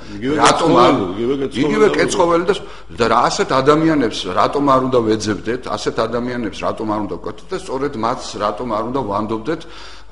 რატომ არ იგივე კეცხოველი და რა ასეთ ადამიანებს რატომ არ უნდა ვეძებდეთ ასეთ ადამიანებს რატომ არ უნდა ვკვეთოთ და სწორედ მათ რატომ არ უნდა ვანდობდეთ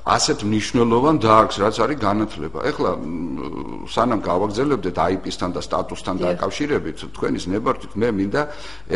ასეთ მნიშვნელოვან დაარქს რაც არის განათლება. ეხლა სანამ გავაგზავნებდეთ IP-სთან და სტატუსთან დაკავშირებით, თქვენის ნებართვით მე მინდა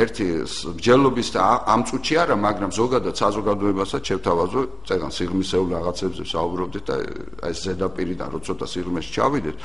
ერთი გჯელობის და ამ წუთში არა, მაგრამ ზოგადად საზოგადოებასაც შევთავაზო, წეგან სიღრმისეულ რაღაცებზე საუბრობდით და აი ეს ზედაპირიდან რო ცოტა სიღრმეში ჩავიდეთ,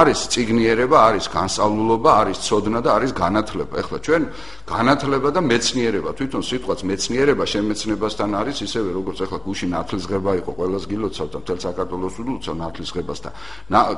არის ციგნიერება, არის განსწავლულობა, არის ცოდნა და არის განათლება. ეხლა ჩვენ განათლება და მეცნიერება, თვითონ სიტყვაც მეცნიერება შემეცნებასთან არის ისევე როგორც ეხლა გუში ნათლისღება იყო ყველა გილოცავ და მთელ საქართველოს ულოცავ ნათლისღებასთან.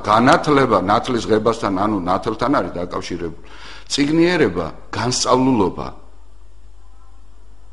განათლება ნათლისღებასთან, ანუ ნათლთან არის დაკავშირებული. ციგნიერება, განსწავლულობა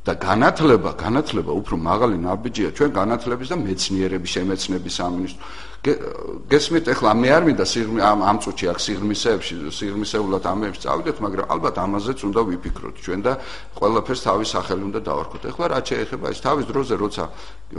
და განათლება, განათლება უფრო მაღალი ნაბიჯია ჩვენ განათლების და მეცნიერების შემეცნების სამინისტრო. გესმით ახლა მე არ მინდა სიღრმი ამ ამ წუთში აქ სიღრმისეებში სიღრმისეულად ამებს წავიდეთ მაგრამ ალბათ ამაზეც უნდა ვიფიქროთ. ჩვენ და ყველაფერს თავის სახელი უნდა დავარქოთ. ახლა რა შეეხება ეს თავის დროზე როცა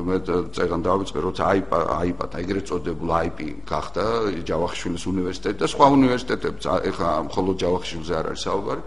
მე წეგან დავიწყე როცა აიპა აიპა და ეგრეთ წოდებულ აიპი გახდა ჯავახიშვილის უნივერსიტეტი და სხვა უნივერსიტეტებიც ახლა მხოლოდ ჯავახიშვილზე არ არის საუბარი.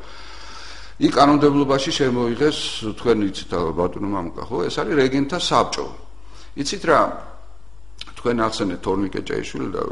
იქ კანონმდებლობაში შემოიღეს თქვენ იცით ბატონო მამკა ხო? ეს არის რეგენტთა საბჭო. იცით რა თქვენ ახსენეთ თორნიკე ჭეიშვილი და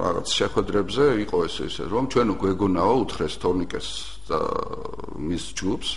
რაღაც შეხვედრებზე იყო ეს ესე რომ ჩვენო გვეგონაო უთხრეს თორნიკეს და მის ჯუბს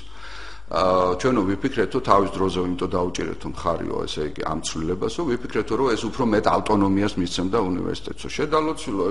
აა ჩვენო ვიფიქრეთ თუ თავის დროზე იმიტომ დაუჭირეთ თუ მხარიო ესე იგი ამ ცვლილებასო ვიფიქრეთ რომ ეს უფრო მეტ ავტონომიას მისცემდა უნივერსიტეტსო შედალოცილო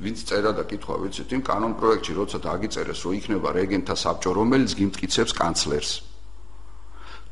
ვინც წერა და კითხვა ვიცით იმ კანონ პროექტში როცა დაგიწერეს რომ იქნება რეგენტთა საბჭო რომელიც გიმტკიცებს კანცლერს.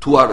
თუ არ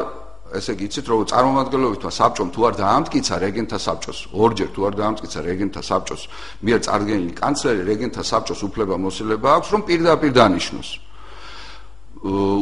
ესე იგი იცით რომ წარმომადგენლობითმა საბჭომ თუ არ დაამტკიცა რეგენტთა საბჭოს ორჯერ თუ არ დაამტკიცა რეგენტთა საბჭოს მიერ წარდგენილი კანცლერი რეგენტთა საბჭოს უფლება მოსილება აქვს რომ პირდაპირ დანიშნოს.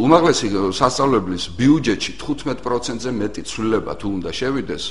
უმაღლესი სასწავლებლის ბიუჯეტში 15%-ზე მეტი ცვლილება თუ უნდა შევიდეს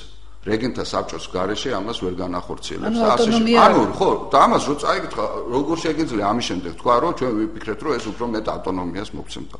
რეგენტთა საბჭოს გარეშე ამას ვერ განახორციელებს. და ასე ანუ ხო და ამას რო წაიკითხა როგორ შეგიძლია ამის შემდეგ თქვა რომ ჩვენ ვიფიქრეთ რომ ეს უფრო მეტ ავტონომიას მოგცემდა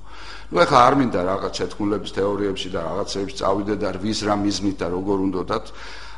ну ეხლა არ მინდა რაღაც შეთქმულების თეორიებში და რაღაცებში წავიდე და ვის რა მიზნით და როგორ უნდათ.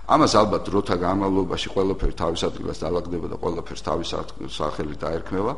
ამას ალბათ დროთა განმავლობაში ყველაფერი თავის ადგილას დაალაგდება და ყველაფერს თავის სახელი დაერქმევა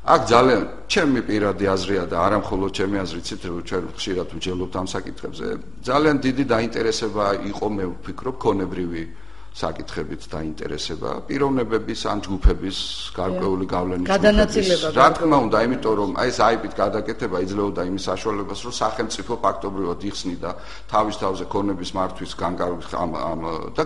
აქ ძალიან ჩემი პირადი აზრია და არა მხოლოდ ჩემი აზრით ცით ჩვენ ხშირად ვჯელობთ ამ საკითხებზე. ძალიან დიდი დაინტერესება იყო მე ვფიქრობ ქონებრივი საკითხებით დაინტერესება პიროვნებების ან ჯგუფების გარკვეული გავლენის გადანაწილება რა თქმა უნდა იმიტომ რომ აი ეს აიპით გადაკეთება იძლეოდა იმის საშუალებას რომ სახელმწიფო ფაქტობრივად იხსნიდა თავის თავზე ქონების მართვის განკარგვის ამ ამ და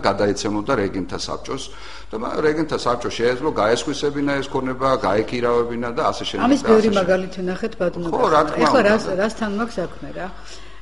გადაეცემოდა რეგენტთა საბჭოს და რეგენტთა საბჭო შეეძლო გაესხვისებინა ეს ქონება, გაეკირავებინა და ასე შემდეგ. ამის ბევრი მაგალითი ნახეთ ბატონო. ხო, რა თქმა უნდა. ეხლა რას რასთან მაქვს საქმე რა?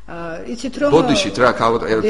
იცით რომ ბოდიშით რა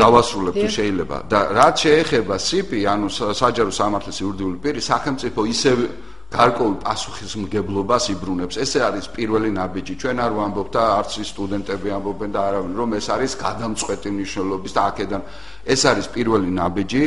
დავასრულებ თუ შეიძლება. და რაც შეეხება სიპი, ანუ საჯარო სამართლის იურიდიული პირი, სახელმწიფო ისევ გარკვეულ პასუხისმგებლობას იბრუნებს. ესე არის პირველი ნაბიჯი. ჩვენ არ ვამბობ და არც სტუდენტები ამბობენ და არავინ რომ ეს არის გადამწყვეტი მნიშვნელობის და აქედან ეს არის პირველი ნაბიჯი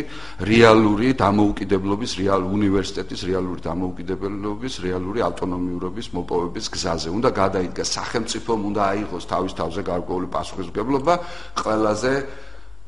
რეალური დამოუკიდებლობის, რეალ უნივერსიტეტის რეალური დამოუკიდებლობის, რეალური ავტონომიურობის მოპოვების გზაზე. უნდა გადაიდგას სახელმწიფომ უნდა აიღოს თავის თავზე გარკვეული პასუხისმგებლობა ყველაზე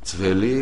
ძველი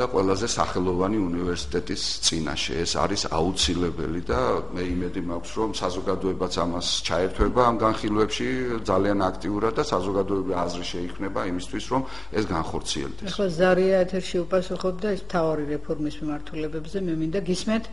და ყველაზე სახელოვანი უნივერსიტეტის წინაშე ეს არის აუცილებელი და მე იმედი მაქვს რომ საზოგადოებაც ამას ჩაერთვება ამ განხილვებში ძალიან აქტიურად და საზოგადოებრივი აზრი შეიქმნება იმისთვის რომ ეს განხორციელდეს. ახლა ზარია ეთერში უპასუხობდა ეს თავარი რეფორმის მიმართულებებზე მე მინდა გისმენთ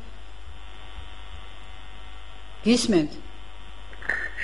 გისმენთ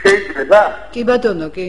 შეიძლება? კი ბატონო, კი.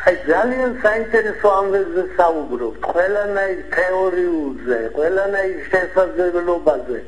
აი ძალიან საინტერესო ამბებზე საუბრობთ, ყველანაირ თეორიულზე, ყველანაირ შესაძლებლობაზე.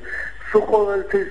სულ ყოველთვის,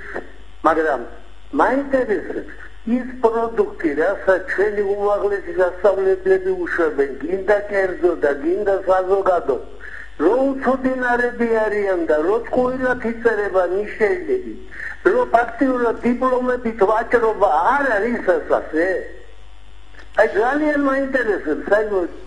მაგრამ მაინტერესებს ის პროდუქტი, რასაც ჩვენი უმაღლესი დასავლებლები უშვებენ, გინდა კერძო და გინდა საზოგადო, რომ უცოდინარები არიან და რო ყოილად იწერება ნიშნები, რომ ფაქტიურად დიპლომებით ვაჭრობა არ არის ასე. ძალიან მაინტერესებს, აი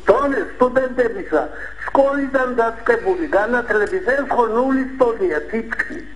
თონე სტუდენტებისა, სკოლიდან დაწყებული განათლების ეს ხო ნულის ტოლია თითქმის.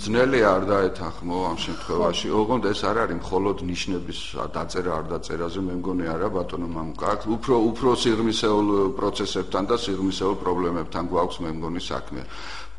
ძნელი არ დაეთანხმო ამ შემთხვევაში. ოღონდ ეს არ არის მხოლოდ ნიშნების დაწერა არ დაწერაზე, მე მგონი არა ბატონო მამუკა. უფრო უფრო სიღრმისეულ პროცესებთან და სიღრმისეულ პრობლემებთან გვაქვს მე მგონი საქმე.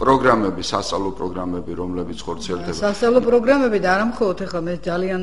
პროგრამები, სასწავლო პროგრამები, რომლებიც ხორციელდება. სასწავლო პროგრამები და არა მხოლოდ ახლა მე ძალიან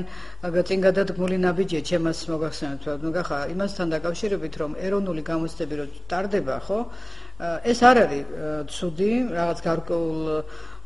წინ გადადგმული ნაბიჯია ჩემს მოგახსენებთ, ну გახა იმასთან დაკავშირებით რომ ეროვნული გამოცდები რო ტარდება, ხო? ეს არ არის ცუდი, რაღაც გარკვეულ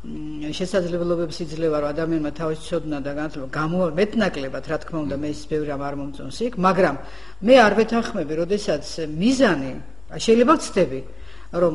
შესაძლებლობებს იძლევა რომ ადამიანმა თავის ცოდნა და განათლება გამო მეტნაკლებად რა თქმა უნდა მე ის ბევრი რამ არ მომწონს იქ მაგრამ მე არ ვეთანხმები როდესაც მიზანი შეიძლება ვცდები რომ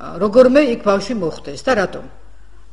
როგორმე იქ ბავშვი მოხდეს და რატომ?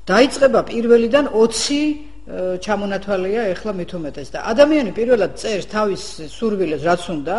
დაიწყება პირველიდან 20 ჩამონათვალია ახლა მithumetes და ადამიანი პირველად წერს თავის სურვილებს რაც უნდა.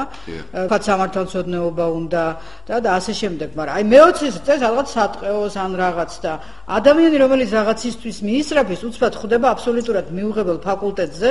თქვა სამართალწოდნეობა უნდა და და ასე შემდეგ მაგრამ აი მეოცეს წერს რაღაც სატყეოს ან რაღაც და ადამიანი რომელიც რაღაცისთვის მიისწრაფის უცბად ხვდება აბსოლუტურად მიუღებელ ფაკულტეტზე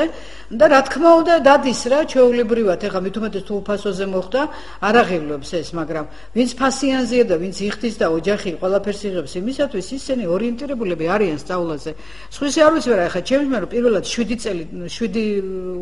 და რა თქმა უნდა დადის რა ჩეულებრივად ახლა მithumetes თუ უფასოზე მოხდა არაღივლებს ეს მაგრამ ვინც ფასიანზეა და ვინც იხდის და ოჯახი ყველაფერს იღებს იმისათვის ისინი ორიენტირებულები არიან სწავლაზე. სხვისი არ ვიცი რა ახლა ჩემ მე რომ პირველად 7 წელი 7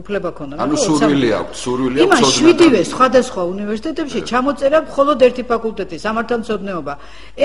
უფლება ქონდა. ანუ სურვილი აქვს, სურვილი აქვს ცოდნა. იმას 7-ვე სხვადასხვა უნივერსიტეტებში ჩამოწერა მხოლოდ ერთი ფაკულტეტი, სამართალმცოდნეობა.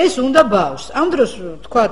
ეს უნდა ბავშვს. ამ დროს თქვა,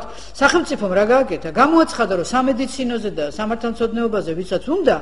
სახელმწიფომ რა გააკეთა? გამოაცხადა რომ სამედიცინოზე და სამართალმცოდნეობაზე ვისაც უნდა,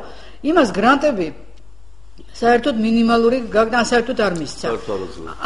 იმას გრანტები საერთოდ მინიმალური გაგდა საერთოდ არ მისცა.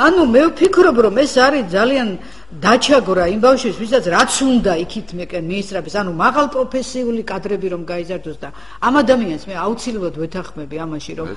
ანუ მე ვფიქრობ რომ ეს არის ძალიან დაჩაგრა იმ ბავშვის ვისაც რაც უნდა იქით მე მიისწრაფეს ანუ მაღალ პროფესიული კადრები რომ გაიზარდოს და ამ ადამიანს მე აუცილებლად ვეთანხმები ამაში რომ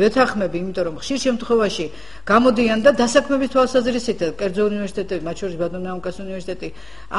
ვეთანხმები იმიტომ რომ ხშირ შემთხვევაში გამოდიან და დასაქმების თვალსაზრისით კერძო უნივერსიტეტები მათ შორის ბატონო ამკას უნივერსიტეტი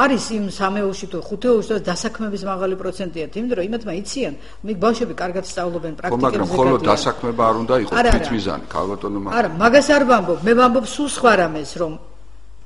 არის იმ სამეულში თუ ხუთეულში და დასაქმების მაღალი პროცენტია იმიტომ რომ იმათმა იციან მე ბავშვები კარგად სწავლობენ პრაქტიკებზე მაგრამ ხოლო დასაქმება არ უნდა იყოს თვითმიზანი ქალბატონო მაგრამ არა მაგას არ ვამბობ მე ვამბობ სულ სხვა რამეს რომ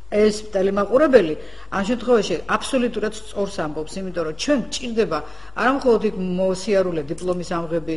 ეს ტელემაყურებელი ამ შემთხვევაში აბსოლუტურად სწორს ამბობს, იმიტომ რომ ჩვენ ჭირდება არა მხოლოდ იქ მოსიარულე დიპლომის ამღები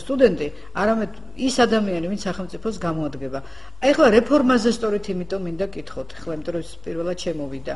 სტუდენტი, არამედ ის ადამიანი, ვინც სახელმწიფოს გამოადგება. აი ახლა რეფორმაზე სწორით იმიტომ მინდა კითხოთ, ახლა იმიტომ რომ პირველად შემოვიდა.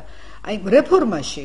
აი რეფორმაში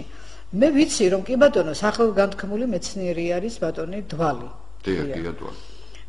მე ვიცი რომ კი ბატონო სახელგანთქმული მეცნიერი არის ბატონი დვალი. დიახ, დვალი.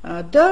და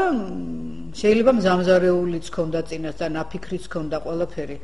შეიძლება მზამზარეულიც ქონდა წინას და ნაფიქრიც ქონდა ყველაფერი.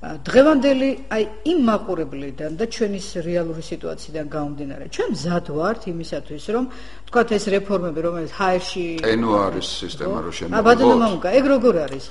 დღევანდელი აი იმ მაყურებლიდან და ჩვენის რეალური სიტუაციიდან გამომდინარე. ჩვენ მზად ვართ იმისათვის რომ თქვათ ეს რეფორმები რომელიც ჰაერში ტენო არის სისტემა რო შემოვიდა აბა ბატონო მამუკა ეგ როგორ არის?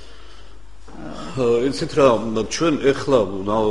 ისეთ რა ჩვენ ეხლა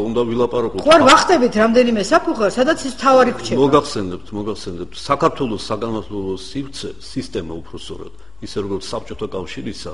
უნდა ვილაპარაკოთ. ხო არ ვახტებით რამდენიმე საფუძველ სადაც ის თავარი ქჩება მოგახსენებთ მოგახსენებთ საქართველოს საგანმანათლებლო სივრცე სისტემა უბრალოდ ისე როგორც საბჭოთა კავშირისა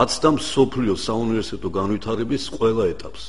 აცდა მსოფლიო საუნივერსიტეტო განვითარების ყველა ეტაპს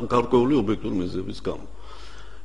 გარკვეული ობიექტური მიზეზების გამო.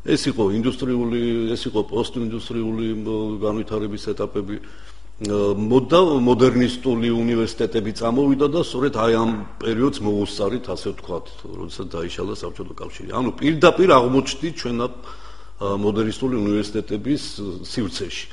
ეს იყო ინდუსტრიული, ეს იყო პოსტინდუსტრიული განვითარების ეტაპები. მოდა მოდერნისტული უნივერსიტეტები წამოვიდა და სწორედ აი ამ პერიოდს მოუსწარით, ასე ვთქვათ, როდესაც დაიშალა საბჭოთა კავშირი. ანუ პირდაპირ აღმოჩნდით ჩვენ მოდერნისტული უნივერსიტეტების სივრცეში.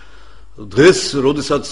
დღეს, როდესაც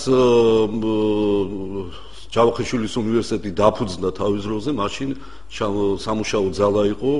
ჯავახიშვილის უნივერსიტეტი დაფუძნდა თავის დროზე, მაშინ სამუშაო ძალა იყო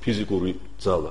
ფიზიკური ძალა.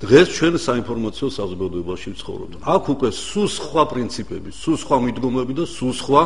დღეს ჩვენ საინფორმაციო საზოგადოებაში ვცხოვრობთ. აქ უკვე სულ სხვა პრინციპები, სულ სხვა მიდგომები და სულ სხვა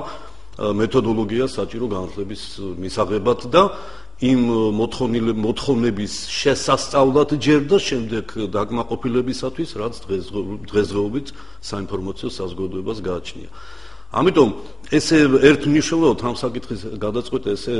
მეთოდოლოგია საჭირო განათლების მისაღებად და იმ მოთხოვნების შესასწავლად ჯერ და შემდეგ დაგმაყოფილებისათვის, რაც დღეს დღესდღეობით საინფორმაციო საზოგადოებას გააჩნია. ამიტომ ესე ერთნიშნულად ამ საკითხის გადაწყვეტა ესე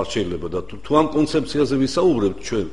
არ შეიძლება და თუ ამ კონცეფციაზე ვისაუბრებთ ჩვენ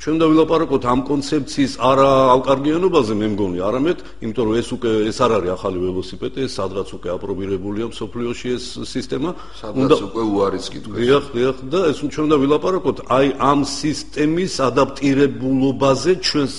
ჩვენ და ვილაპარაკოთ ამ კონცეფციის არა ალკარგიანობაზე მე მგონი, არამედ იმიტომ რომ ეს უკვე ეს არ არის ახალი ველოსიპედი, ეს სადღაც უკვე აპრობირებულია მსოფლიოში ეს სისტემა. უნდა უკვე უარის კითხვა. დიახ, დიახ და ეს ჩვენ და ვილაპარაკოთ აი ამ სისტემის ადაპტირებულობაზე ჩვენს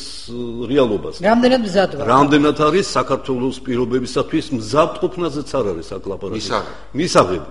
რეალობაზე. რამდენად მზად ვარ? რამდენად არის საქართველოს პირობებისათვის მზად ყოფნაზეც არ არის აქ ლაპარაკი. მისაღები. მისაღები.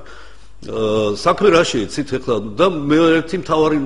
საქმე რა შეიცით ახლა და მე ერთი მთავარი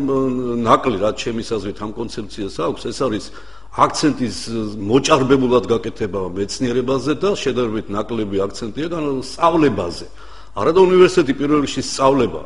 ნაკლი რაც ჩემის აზრით ამ კონცეფციას აქვს ეს არის აქცენტის მოჭარბებულად გაკეთება მეცნიერებაზე და შედარებით ნაკლები აქცენტია განსწავლებაზე. არა და უნივერსიტეტი პირველ რიგში სწავლება.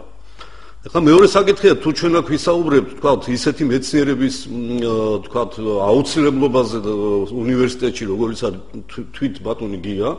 ახლა მეორე საკითხია თუ ჩვენ აქ ვისაუბრებთ თქვა ისეთი მეცნიერების თქვა აუცილებლობაზე უნივერსიტეტში როგორიც არის თვით ბატონი გია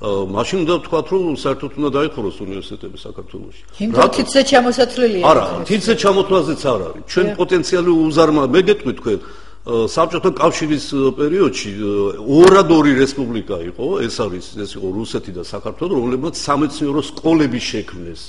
მაშინ უნდა ვთქვათ, რომ საერთოდ უნდა დაიხუროს უნივერსიტეტები საქართველოში. რა თითზე ჩამოსათვლელია? არა, თითზე ჩამოთვლაზეც არ არის. ჩვენ პოტენციალი უზარმა, მე გეტყვი თქვენ, საბჭოთა კავშირის პერიოდში ორად ორი რესპუბლიკა იყო, ეს არის ეს იყო რუსეთი და საქართველო, რომლებმაც სამეცნიერო სკოლები შექმნეს.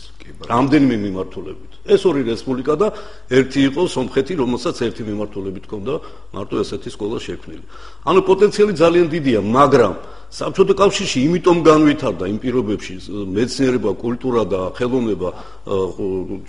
რამდენიმე მიმართულებით. ეს ორი რესპუბლიკა და ერთი იყო სომხეთი, რომელსაც ერთი მიმართულებით ჰქონდა მარტო ესეთი სკოლა შექმნილი. ანუ პოტენციალი ძალიან დიდია, მაგრამ საბჭოთა კავშირში იმიტომ განვითარდა იმ პირობებში მეცნიერება, კულტურა და ხელოვნება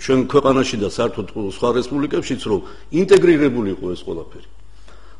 ჩვენ ქვეყანაში და საერთოდ სხვა რესპუბლიკებშიც, რომ ინტეგრირებული იყო ეს ყველაფერი.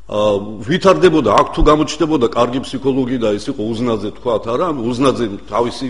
ვითარდებოდა, აქ თუ გამოჩნდებოდა კარგი ფსიქოლოგი და ის იყო უზნაძე თქვათ, არა, უზნაძე თავისი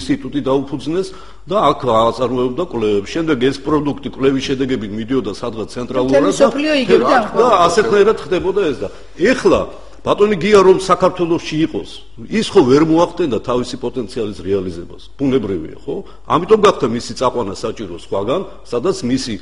ინსტიტუტი დაუფუძნეს და აქ აწარმოებდა კვლევებს. შემდეგ ეს პროდუქტი კვლევის შედეგებით მიდიოდა სადღაც ცენტრალურად და და ასეთნაირად ხდებოდა ეს და ეხლა ბატონი გია რომ საქართველოსში იყოს ის ხო ვერ მოახდენდა თავისი პოტენციალის რეალიზებას. ბუნებრივია ხო? ამიტომ გახდა მისი წაყვანა საჭირო სხვაგან სადაც მისი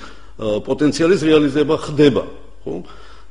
პოტენციალის რეალიზება ხდება ხო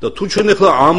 და თუ ჩვენ ახლა ამ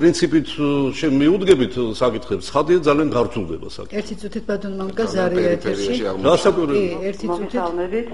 პრინციპით შემიუდგებით საკითხებს, ხადია ძალიან გავრცელდება საკითხი. ერთი წუთით ბატონ მანგა ზარი ეთერში. გასაკვირველი. კი, ერთი წუთით. მოგესალმებით.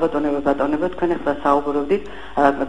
ბატონებო, ბატონებო, თქვენ ახლა საუბრობდით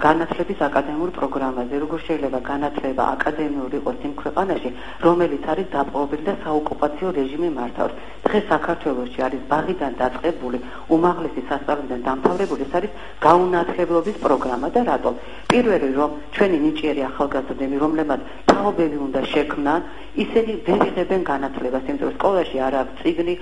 განათლების აკადემიურ პროგრამაზე. როგორ შეიძლება განათლება აკადემიური იყოს იმ ქვეყანაში, რომელიც არის დაპყრობილი და საოკუპაციო რეჟიმი მართავს. დღეს საქართველოში არის ბაღიდან დაწყებული, უმაღლესი სასწავლებლიდან დამთავრებული, ეს არის გაუნათლებლობის პროგრამა და რატომ? პირველი რომ ჩვენი ნიჭიერი ახალგაზრდები რომლებმაც თაობები უნდა შექმნან ისინი ვერ იღებენ განათლებას იმიტომ რომ სკოლაში არ აქვს ციგნი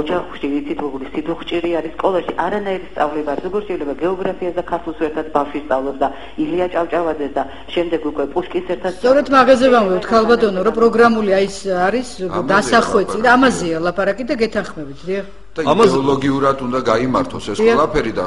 ოჯახში იცით როგორი სიდუხჭირი არის სკოლაში არანაირი სწავლება არ როგორ შეიძლება გეოგრაფიას და ქართულს ერთად ბავშვი სწავლობს და ილია ჭავჭავაძეს და შემდეგ უკვე პუშკინს ერთად სწორედ მაგაზე ვამბობთ ხალბატონო რომ პროგრამული აი ეს არის დასახვეცი და ამაზეა ლაპარაკი და გეთანხმებით დიახ და იდეოლოგიურად უნდა გაიმართოს ეს ყველაფერი და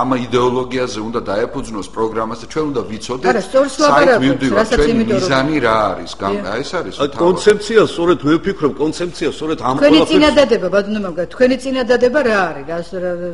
ამ იდეოლოგიაზე უნდა დაეფუძნოს პროგრამას და ჩვენ უნდა ვიცოდეთ არა სწორს ლაპარაკობთ რასაც იმიტომ რომ მიზანი რა არის ეს არის კონცეფცია სწორედ მე ვფიქრობ კონცეფცია სწორედ ამ ყველაფერს თქვენი წინადადება ბატონო მაგა თქვენი წინადადება რა არის?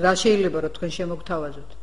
რა შეიძლება რომ თქვენ შემოგთავაზოთ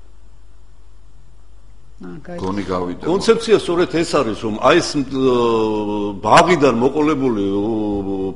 გონი გავიდა. კონცეფცია სწორედ ეს არის, რომ აი ეს ბაღიდან მოყოლებული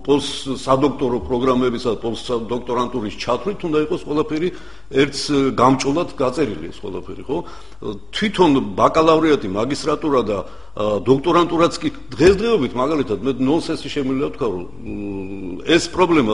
პოსტსადოქტორო პროგრამებისა და პოსტდოქტორანტურის ჩათვლით უნდა იყოს ყველაფერი ერთს გამჭოლად გაწერილი ეს ყველაფერი, ხო? თვითონ ბაკალავრიატი, მაგისტრატურა და დოქტორანტურაც კი დღესდღეობით მაგალითად მე ნონსენსი შემიძლია ვთქვა, რომ ეს პრობლემა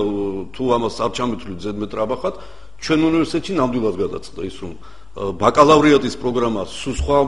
თუ ამას არ ჩამეთვლით ზედმეტ რაბახად, ჩვენ უნივერსიტეტში ნამდვილად გადაწყდა ის, რომ ბაკალავრიატის პროგრამა სხვა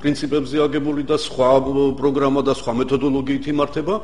პრინციპებზე აგებული და სხვა პროგრამა და სხვა მეთოდოლოგიით იმართება.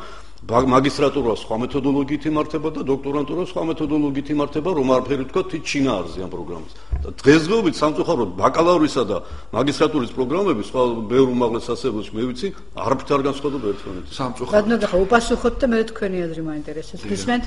მაგისტრატურა სხვა მეთოდოლოგიით იმართება და დოქტორანტურა სხვა მეთოდოლოგიით იმართება რომ არაფერი თქვა თი ჩინა არის ამ პროგრამის და დღესდღეობით სამწუხაროდ ბაკალავრისა და მაგისტრატურის პროგრამები სხვა ბევრ უმაღლეს სასწავლებელში მე ვიცი არაფრით არ განსხვავდება ერთმანეთთან სამწუხაროდ. ბატონო ხა უპასუხოთ და მე თქვენი აზრი მაინტერესებს. გისმენთ?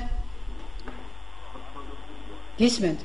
გისმენთ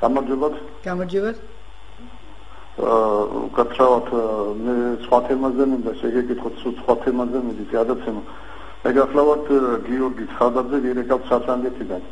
გამარჯობათ. გამარჯობათ. აა, გაცხავთ მე სხვა თემაზე მინდა შეგეკითხოთ სხვა თემაზე მინდა გადაცემა. მე გახლავთ გიორგი ხადაძე ვირეკავ საფრანგეთიდან.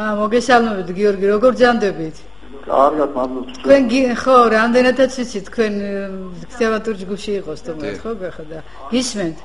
აა, მოგესალმებით გიორგი, როგორ ძანდებით? კარგად, მადლობა. თქვენ ხო, რამდენადაც ვიცი თქვენ თეატრ ჯგუფში იყოს თუმცა ხო გახდა. გისმენთ?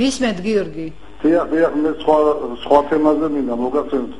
გისმენთ გიორგი? დიახ, დიახ, მე სხვა სხვა თემაზე მინდა მოგაცემთ.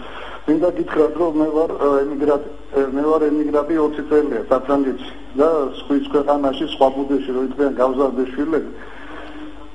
მინდა გითხრათ რომ მე ვარ ემიგრანტი მე ვარ ემიგრანტი 20 წელია საფრანგეთში და სხვის ქვეყანაში სხვა ბუდეში რომ იყვნენ გავზარდე შვილები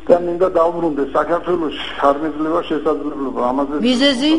და მინდა დავბრუნდე საქართველოს არ მეძლევა შესაძლებლობა. ამაზე მიზეზი?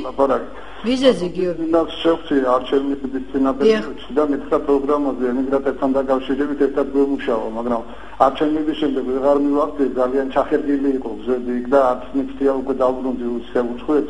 მიზეზი გიორგი? და შევწი არჩევნების წინაპირობებში და მითხრა პროგრამაზე ემიგრანტებთან დაკავშირებით ერთად გვემუშავა მაგრამ არჩევნების შემდეგ ვეღარ მივახდი ძალიან ჩახერგილი იყო გზები და არც მიწია უკვე დაუბრუნდი უსწრაფოდ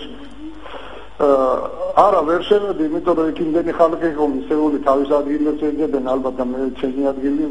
არა ვერ შევედი იმიტომ რომ იქ იმდენი ხალხი იყო მისეული თავის ადგილებს ეძებენ ალბათ და მე ჩემი ადგილი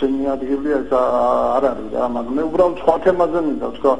ჩემი ადგილი ეს არ არის რა მაგრამ მე უბრალოდ სხვა თემაზე მინდა თქვა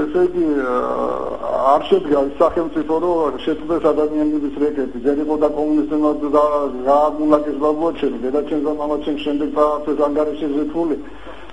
ესე იგი არ შედგა სახელმწიფო რომ შეწყდეს ადამიანების რეკეტი. ძერ იყო და კომუნისტებმა და გააგულაკეს ბაბუაჩემი დედაჩემს და მამაჩემს შემდეგ ფაქტს ანგარიშზე ზეთული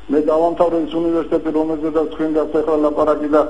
მე დავამთავრე ის უნივერსიტეტი რომელზედაც თქვენ გასახლა ლაპარაკი და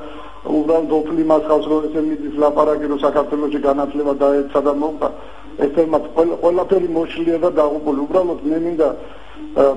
უბრალოდ ოფლი მასხავს რომ ესე მიდის ლაპარაკი რომ საქართველოსი განათლება დაეცა და მოყვა ეს თემა ყველაფერი მოშლია და დაღუპული. უბრალოდ მე მინდა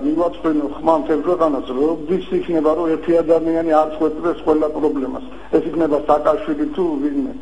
მივაწყენო ხმა მთელ ქვეყანას რომ ვის იქნება რომ ერთი ადამიანი არ წვეთდეს ყველა პრობლემას. ეს იქნება საკაშვილი თუ ვინმე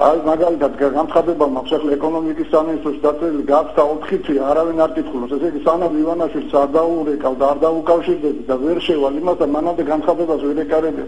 აი მაგალითად განცხადება მაქვს ახლა ეკონომიკის სამინისტროს დაწერილი გახდა 4 თვე არავინ არ კითხულობს ესე იგი სანამ ივანაშვილს არ დაურეკავ და არ დაუკავშირდები და ვერ შევალ იმასთან მანამდე განცხადებას ვერ ეკარები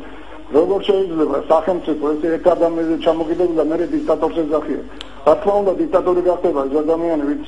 როგორ შეიძლება სახელმწიფო ესე ერთ ადამიანზე ჩამოგიდები და მეორე დიქტატორს ეძახია რა თქმა უნდა დიქტატორი გახდება ეს ადამიანი ვიც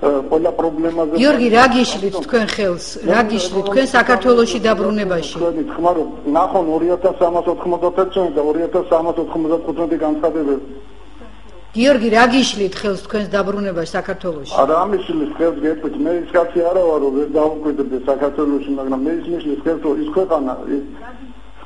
ყველა პრობლემაზე გიორგი რა გიშლით თქვენ ხელს რა გიშლით თქვენ საქართველოსი დაბრუნებაში. თქვენი თქმა რომ ნახონ 2391 წელი და 2395 განცხადებები. გიორგი რა გიშლით ხელს თქვენს დაბრუნებაში საქართველოსი არა ამიშლის ხელს გეტყვით. მე ის კაცი არა ვარ რომ ვერ დავუკვირდები საქართველოსი მაგრამ მე ის მიშლის ხელს ის ქვეყანა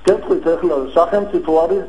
გეტყვით ახლა სახელმწიფო არის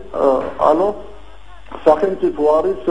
ანუ სახელმწიფო არის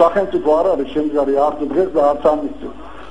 სახელმწიფო არ არის შემდგარი არც დღეს და არც ამის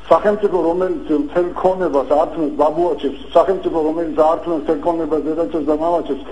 სახელმწიფო რომელიც მთელ ქონებას ართმევს ბაბუაჩებს სახელმწიფო რომელიც ართმევს მთელ ქონებას დედაჩებს და მამაჩებს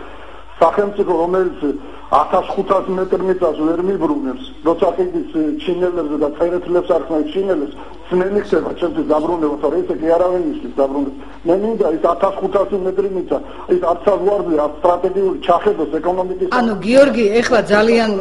სახელმწიფო რომელიც 1500 მეტრ მიწას ვერ მიბრუნებს, როცა კიდის ჩინელებს და წერეთლებს არხნავ ჩინელებს, ძნელი ხდება ჩემთვის დაბრუნება, თორე ესე კი არავინ ისის დაბრუნებას. მე მინდა ის 1500 მეტრი მიწა, ის არც საზღვარზე, არც სტრატეგიული ჩახედოს ეკონომიკის. ანუ გიორგი, ეხლა ძალიან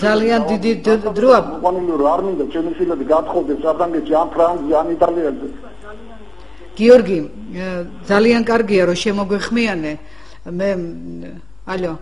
ძალიან დიდი დროა. ყვანილი რომ არ მინდა ჩემი ფილები გათხოვდეს საფრანგეთში, ან ფრანგზე, ან იტალიაზე. გიორგი, ძალიან კარგია რომ შემოგვეხმიანე. მე ალო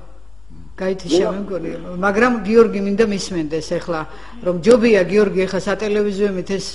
გაითიშა მე მგონი მაგრამ გიორგი მინდა მისმენდეს ახლა რომ ჯობია გიორგი ახლა სატელევიზიოებით ეს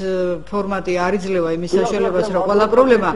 ფორმატი არ იძლევა იმის საშუალებას რომ ყველა პრობლემა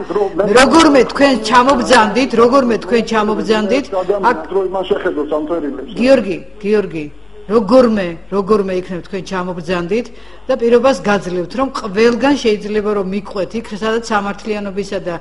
როგორმე თქვენ ჩამობძანდით როგორმე თქვენ ჩამობძანდით აქ დრო იმას შეხედოს ამ თერილებს გიორგი გიორგი როგორმე როგორმე იქნებ თქვენ ჩამობძანდით და პირობას გაძლევთ რომ ყველგან შეიძლება რომ მიყვეთ იქ სადაც სამართლიანობისა და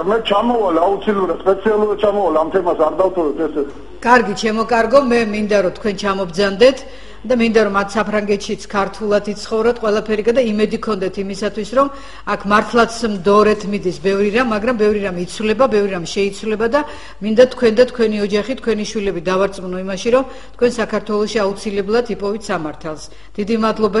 მე ჩამოვალ აუცილებლად სპეციალურად ჩამოვალ ამ თემას არ დავთხოვოთ ესე კარგი ჩემო კარგო მე მინდა რომ თქვენ ჩამობძანდეთ და მინდა რომ მათ საფრანგეთშიც ქართულად იცხოვროთ ყველაფერი და იმედი ქონდეთ იმისათვის რომ აქ მართლაც მდორეთ მიდის. ბევრი რამ მაგრამ ბევრი რამ იცვლება ბევრი რამ შეიცვლება და მინდა თქვენ და თქვენი ოჯახი თქვენი შვილები დავარწმუნო იმაში რომ თქვენ საქართველოსი აუცილებლად იპოვით სამართალს. დიდი მადლობა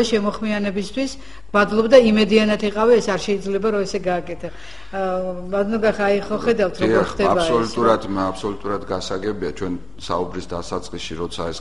შემოხმიანებისთვის. მადლობა და იმედიანად იყავე ეს არ შეიძლება რომ ესე გააკეთე მადლობა ხაი ხო ხედავთ როგორ ხდება ეს. აბსოლუტურად აბსოლუტურად გასაგებია ჩვენ საუბრის დასაწყისში როცა ეს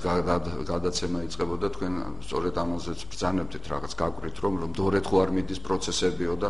გადაცემა იწყებოდა თქვენ სწორედ ამაზეც ბრძანებდით რაღაც გაკვირით რომ რომ დორეთ ხო არ მიდის პროცესებიო და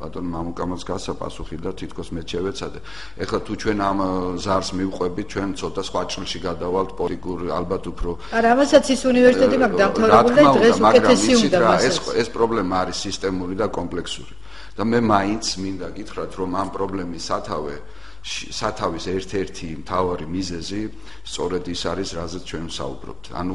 ბატონ მამუკამაც გასაპასუხი და თითქოს მე შევეცადე ეხლა თუ ჩვენ ამ ზარს მივყვებით ჩვენ ცოტა სხვა ჭრილში გადავალთ პოლიტიკურ ალბათ უფრო არა ამასაც ის უნივერსიტეტი მაგ დამთავრებული და დღეს უკეთესი უნდა მას ეს ეს პრობლემა არის სისტემური და კომპლექსური. და მე მაინც მინდა გითხრათ რომ ამ პრობლემის სათავე სათავის ერთ-ერთი მთავარი მიზეზი სწორედ ის არის რაზეც ჩვენ საუბრობთ. ანუ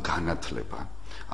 განათლება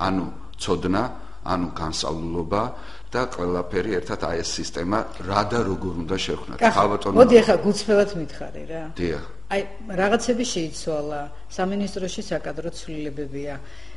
ანუ ცოდნა ანუ განსავლულობა და ყველაფერი ერთად აი ეს სისტემა რა და როგორ უნდა შევხნათ? ხალბატონო მოდი ახლა გულწრფელად მითხარი რა. დიახ აი რაღაცები შეიცვალა. სამინისტროში საკადრო ცვლილებებია.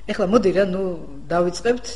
ეხლა მოდი რა ნუ დავიწყებთ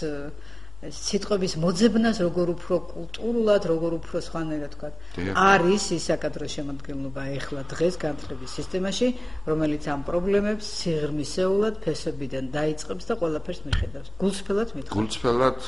სიტყვების მოძებნას როგორ უფრო კულტურულად, როგორ უფრო სხვანაირად თქვა. არის ის საკადრო შემოქმედება ეხლა დღეს განათლების სისტემაში, რომელიც ამ პრობლემებს სიღრმისეულად ფესებიდან დაიწყებს და ყველაფერს მიხედავს. გულწრფელად მithქვა. გულწრფელად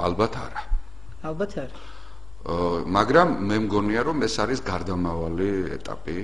ალბათ არა. ალბათ არა. მაგრამ მე მგონია რომ ეს არის გარდამავალი ეტაპი.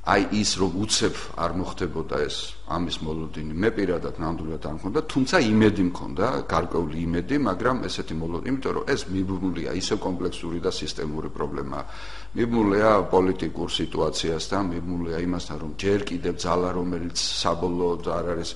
აი ის რომ უცებ არ მოხდებოდა ეს ამის მოლოდინი მე პირადად ნამდვილად არ მქონდა თუმცა იმედი მქონდა გარკვეული იმედი მაგრამ ესეთი მოლოდინი იმიტომ რომ ეს მიბმულია ისე კომპლექსური და სისტემური პრობლემაა მიბმულია პოლიტიკურ სიტუაციასთან მიბმულია იმასთან რომ ჯერ კიდევ ძალა რომელიც საბოლოოდ არ არის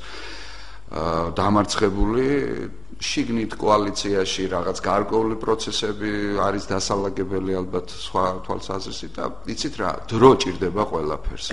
დამარცხებული შიგნით კოალიციაში რაღაც გარკვეული პროცესები არის დასალაგებელი ალბათ სხვა თვალსაზრისით და იცით რა დრო ჭირდება ყველაფერს.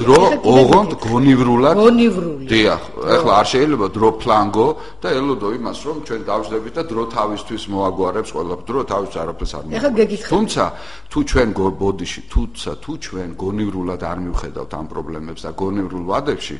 დრო ოღონდ გონივრულად გონივრული. დიახ ეხლა არ შეიძლება დრო ფლანგო და ელოდო იმას რომ ჩვენ დავждდებით და დრო თავისთვის მოაგვარებს ყველა დრო თავის არაფერს არ მოაგვარებს. გეკითხეთ თუმცა თუ ჩვენ ბოდიში თუცა თუ ჩვენ გონივრულად არ მივხედავთ ამ პრობლემებს და გონივრულ ვადებში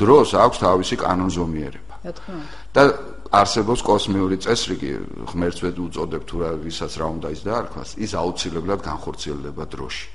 დროს აქვს თავისი კანონზომიერება. რა თქმა უნდა. და არსებობს კოსმიური წესრიგი ღმერთს ვედ უწოდებ თუ რა ვისაც რა უნდა ის დაარქვას ის აუცილებლად განხორციელდება დროში.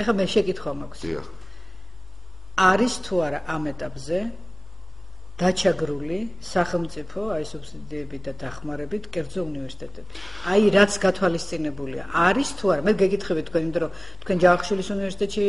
ეხლა მე შეკითხვა მაქვს. დიახ. არის თუ არა ამ ეტაპზე დაჩაგრული სახელმწიფო აი სუბსიდიებით და დახმარებით კერძო უნივერსიტეტები. აი რაც გათვალისწინებულია, არის თუ არა? მე გეკითხები თქვენ, იმიტომ რომ თქვენ ჯავახიშვილის უნივერსიტეტში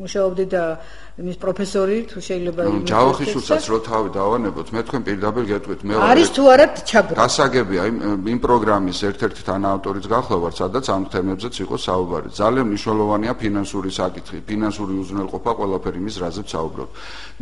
მუშაობდით და იმის პროფესორი თუ შეიძლება იმ ჯავახიშვილსაც რო თავი დავანებოთ, მე თქვენ პირდაპირ გეტყვით, მე არის თუ არა ჩაგრული? გასაგებია იმ იმ პროგრამის ერთ-ერთი თანაავტორიც გახლავართ, სადაც ამ თემებზეც იყო საუბარი. ძალიან მნიშვნელოვანია ფინანსური საკითხი, ფინანსური უზრუნველყოფა ყველაფერი იმის რაზეც საუბრობ.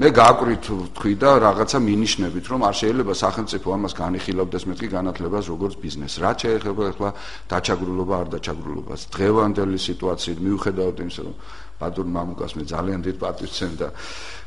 მე გააკვირით თქვი და რაღაცა მინიშნებით, რომ არ შეიძლება სახელმწიფო ამას განიხილავდეს მეთქი განათლებას როგორც ბიზნესს. რა შეიძლება ახლა დაჩაგრულობა არ დაჩაგრულობას. დღევანდელი სიტუაციით მიუხედავად იმისა, რომ ბადურ მამუკას მე ძალიან დიდ პატივს ვცემ და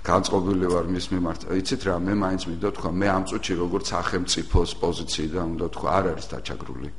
განწყობილი ვარ მის მიმართ. იცით რა, მე მაინც მინდა თქვა, მე ამ წუთში როგორც სახელმწიფოს პოზიციიდან უნდა თქვა, არ არის დაჩაგრული.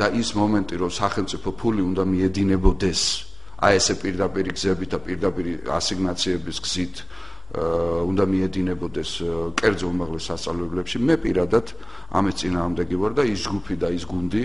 და ის მომენტი, რომ სახელმწიფო ფული უნდა მიედინებოდეს აი ესე პირდაპირ გზებით და პირდაპირ ასიგნაციების გზით უნდა მიედინებოდეს კერძო უმაღლეს სასწავლებლებში. მე პირადად ამის წინააღმდეგი ვარ და ის ჯგუფი და ის გუნდი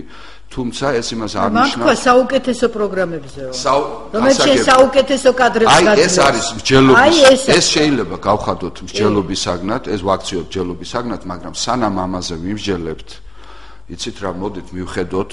თუმცა ეს იმას არ ნიშნავს მაგ თქვა საუკეთესო პროგრამებზეო. რომელშია საუკეთესო კადრები აი ეს არის მსჯელობის ეს შეიძლება გავხადოთ მსჯელობის საგნად ეს ვაქციოთ მსჯელობის საგნად მაგრამ სანამ ამაზე ვიმსჯელებთ იცით რა მოდით მივხედოთ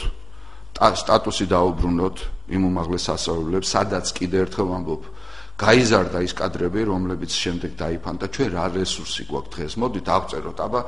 სტატუსი დაუბრუნოთ იმ უმაღლეს სასწავლებლებს სადაც კიდე ერთხელ ვამბობ გაიზარდა ის კადრები, რომლებიც შემდეგ დაიფანტა. ჩვენ რა რესურსი გვაქვს დღეს? მოდით აღწეროთ, აბა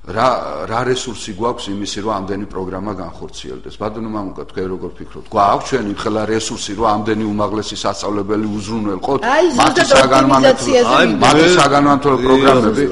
რა რა რესურსი გვაქვს იმისი, რომ ამდენი პროგრამა განხორციელდეს. ბატონო მამუკა, თქვენ როგორ ფიქრობთ? გვაქვს ჩვენ იმხელა რესურსი, რომ ამდენი უმაღლესი სასწავლებელი უზრუნველყოთ? მათი საგანმანათლებლო აი მათი საგანმანათლებლო პროგრამები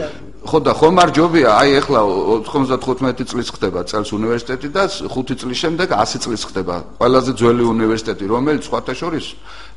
ხო და ხომ არ ჯობია აი ახლა 95 წლის ხდება წელს უნივერსიტეტი და 5 წლის შემდეგ 100 წლის ხდება ყველაზე ძველი უნივერსიტეტი რომელიც სხვათა შორის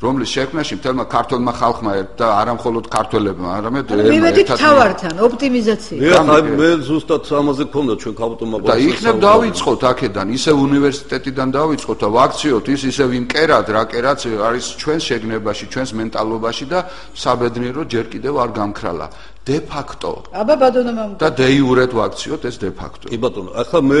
რომლის შექმნაში მთელმა ქართულმა ხალხმა და არა მხოლოდ ქართველებმა არამედ ერთად თავართან ოპტიმიზაცია აი მე ზუსტად ამაზე გქონდა ჩვენ ქალბატონმა და იქნებ დავიწყოთ აქედან ისე უნივერსიტეტიდან დავიწყოთ და ვაქციოთ ის ისე ვიმკერად რა კერაც არის ჩვენს შეგნებაში ჩვენს მენტალობაში და საბედნიერო ჯერ კიდევ არ გამქრალა de facto. აბა ბატონო მამ. და de jure ვაქციოთ ეს de facto. კი ბატონო, ახლა მე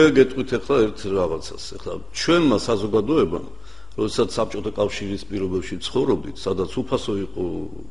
გეტყვით ახლა ერთ რაღაცას. ახლა ჩვენმა საზოგადოებამ, როდესაც საბჭოთა კავშირის პირობებში ცხოვრობდით, სადაც უფასო იყო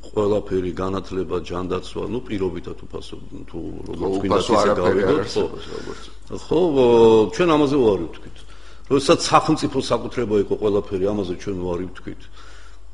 ყველაფერი, განათლება, ჯანდაცვა, ну პირობითად უფასო თუ როგორც გვინდა ისე გავიგოთ, ხო. ხო, ჩვენ ამაზე ვარ ვთქვით. როდესაც სახელმწიფო საკუთრება იყო ყველაფერი, ამაზე ჩვენ ვარ ვთქვით.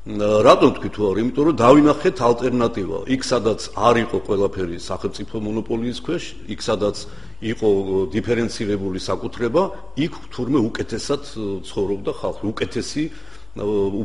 რატომ თქვი თუ არ იმიტომ რომ დავინახეთ ალტერნატივა. იქ სადაც არ იყო ყველაფერი სახელმწიფო მონოპოლიის ქვეშ იქ სადაც იყო დიფერენცირებული საკუთრება იქ თურმე უკეთესად ცხოვრობდა ხალხი. უკეთესი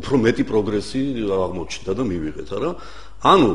უფრო მეტი პროგრესი აღმოჩნდა და მივიღეთ არა? ანუ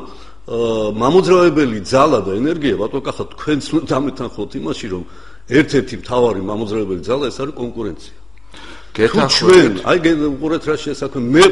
მამოძრავებელი ძალა და ენერგია ბატონო კახა თქვენც დამეთანხმოთ იმაში რომ ერთ-ერთი მთავარი მამოძრავებელი ძალა ეს არის კონკურენცია გეთახმებით. აი უყურეთ რა შეესაქმე. მე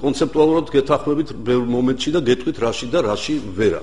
კონცეპტუალურად გეთახმებით ბევრ მომენტში და გეტყვით რაში და რაში ვერა.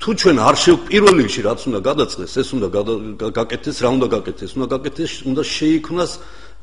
თუ ჩვენ არ შევ პირველ რიგში რაც უნდა გადაწყდეს, ეს უნდა გაკეთდეს, რა უნდა გაკეთდეს? უნდა გაკეთდეს, უნდა შეიქმნას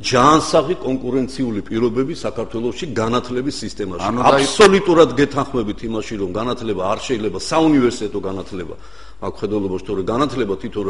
ჯანსაღი კონკურენციული პირობები საქართველოსში განათლების სისტემაში. აბსოლუტურად გეთანხმებით იმაში, რომ განათლება არ შეიძლება საუნივერსიტეტო განათლება აქ ხედულობაში თორე განათლება თვითონ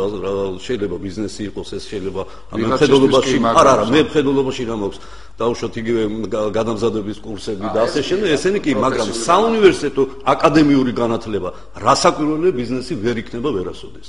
შეიძლება ბიზნესი იყოს ეს შეიძლება ამ ხედულობაში არა არა მე ხედულობაში რა მაქვს დაუშვათ იგივე გადამზადების კურსები და ასე შემდეგ ესენი კი მაგრამ საუნივერსიტეტო აკადემიური განათლება რასაკვირველია ბიზნესი ვერ იქნება ვერასოდეს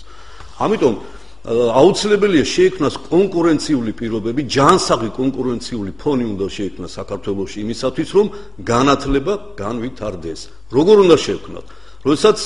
ამიტომ აუცილებელია შეიქმნას კონკურენციული პირობები, ჯანსაღი კონკურენციული ფონი უნდა შეიქმნას საქართველოში იმისათვის, რომ განათლება განვითარდეს. როგორ უნდა შეიქმნას? როდესაც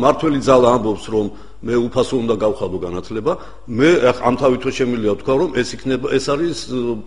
მართველი ძალა ამბობს, რომ მე უფასო უნდა გავხადო განათლება, მე ამ თავითო შემიძლია ვთქვა, რომ ეს იქნება ეს არის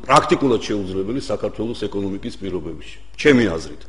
პრაქტიკულად შეუძლებელი საქართველოს ეკონომიკის პირობებში. ჩემი აზრით.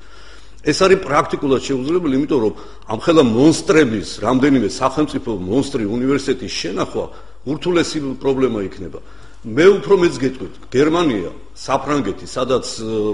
ეს არის პრაქტიკულად შეუძლებელი, იმიტომ რომ ამხელა მონსტრების, რამდენიმე სახელმწიფო მონსტრი უნივერსიტეტის შენახვა ურთულესი პრობლემა იქნება. მე უფრო მეც გეტყვით, გერმანია, საფრანგეთი, სადაც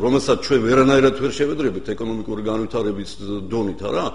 რომელსაც ჩვენ ვერანაირად ვერ შევედრებით ეკონომიკური განვითარების დონით, არა?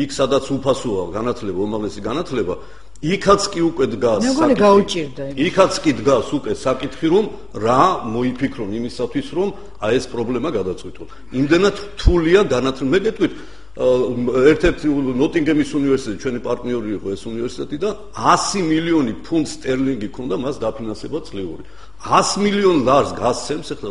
იქ სადაც უფასოა განათლება, უმაღლესი განათლება, იქაც კი უკვე დგას მეგონი გაუჭირდა იქაც კი დგას უკვე საკითხი რომ რა მოიფიქრონ იმისათვის რომ აი ეს პრობლემა გადაწყვიტონ. იმდენად რთულია განათლება. მე გეტყვით ერთ-ერთი ნოტინგემის უნივერსიტეტი ჩვენი პარტნიორი იყო ეს უნივერსიტეტი და 100 მილიონი ფუნტ სტერლინგი ქონდა მას დაფინანსება წლიური. 100 მილიონ ლარს გასცემს ახლა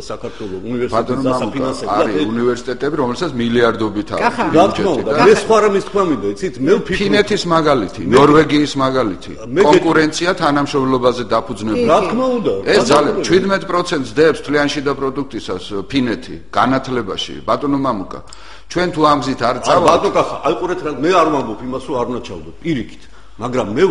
საქართველოს უნივერსიტეტის დასაფინანსებლად არის უნივერსიტეტები რომელსაც მილიარდობით აქვს რა თქმა უნდა მე სხვა რამის თქვა მინდა იცით? მე ვფიქრობ ფინეთის მაგალითი. ნორვეგიის მაგალითი. კონკურენცია თანამშრომლობაზე დაფუძნებული. რა თქმა უნდა ეს ძალიან 17%-ს დებს თლიანში და პროდუქტისას ფინეთი განათლებაში. ბატონო მამუკა ჩვენ თუ ამზით არ წავალთ ბატონო კახა აიყურეთ რა მე არ ვამბობ იმას რომ არ უნდა ჩავდო პირიქით მაგრამ მე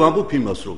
ვამბობ იმას რომ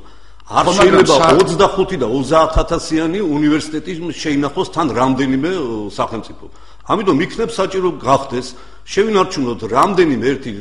არ შეიძლება 25 და 30000-იანი უნივერსიტეტი შეინახოს თან რამდენიმე სახელმწიფო. ამიტომ იქნებ საჭირო გახდეს შევინარჩუნოთ რამდენიმე ერთი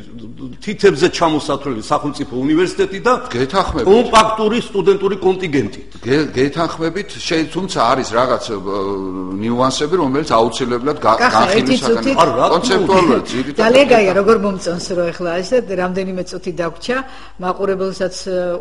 თითებზე ჩამოსათვლელი სახელმწიფო უნივერსიტეტი და გეთანხმებით კომპაქტური სტუდენტური კონტინგენტი. გეთანხმებით, თუმცა არის რაღაც ნიუანსები, რომელიც აუცილებლად განხილვის საკანონმდებლო კონცეპტუალურად ძირითადად. ძალიან გაია, როგორ მომწონს რო ახლა ესე რამდენიმე წუთი დაგვრჩა, მაყურებელსაც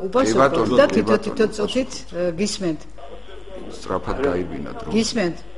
უპასუხოთ და თითო-თითო წუთით გისმენთ. სწრაფად გაიბინა დრო. გისმენთ.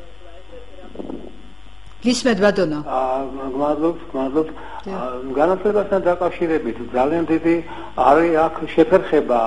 გისმენთ ბატონო? აა გმადლობთ, გმადლობთ. განათლებასთან დაკავშირებით ძალიან დიდი არის აქ შეფერხება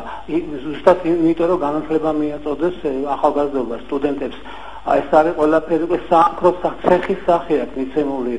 ზუსტად იმიტომ რომ განათლება მიაწოდეს ახალგაზრდობას, სტუდენტებს. ეს არის ყველაფერი უკვე საქმრო სახის სახე აქვს მიცემული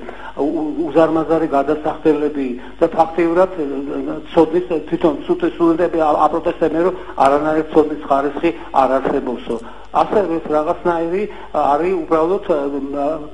უზარმაზარი გადასახდელები და ფაქტიურად ცოდნის თვითონ სტუდენტები აპროტესტებენ რომ არანაირი ცოდნის ხარისხი არ არსებობსო. ასე ეს რაღაცნაირი არის უბრალოდ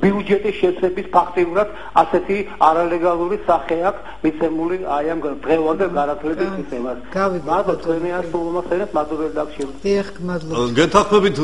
ბიუჯეტის შეცების ფაქტიურად ასეთი არალეგალური სახე აქვს მიცემული აი ამ დღევანდელ განათლების სისტემას. მადლობა თქვენი ასულმოსენებს მადლობა დაგშევთ. დიახ, მადლობა. გეთახმებით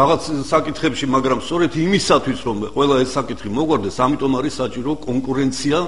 რაღაც საკითხებში, მაგრამ სწორედ იმისათვის რომ ყველა ეს საკითხი მოგვარდეს, ამიტომ არის საჭირო კონკურენცია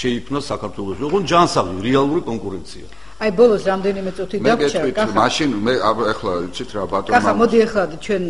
შეიქმნას საქართველოს. ოღონდ ჯანსაღი რეალური კონკურენცია. აი ბოლოს რამდენიმე წუთი დაგჭა კახა მაშინ მე ახლა იცით რა ბატონო კახა მოდი ახლა ჩვენ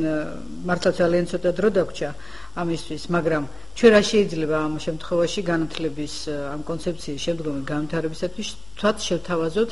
მართლა ძალიან ცოტა დრო დაგჭა ამისთვის მაგრამ ჩვენ რა შეიძლება ამ შემთხვევაში განათლების ამ კონცეფციის შემდგომი განვითარებისათვის თვაც შევთავაზოთ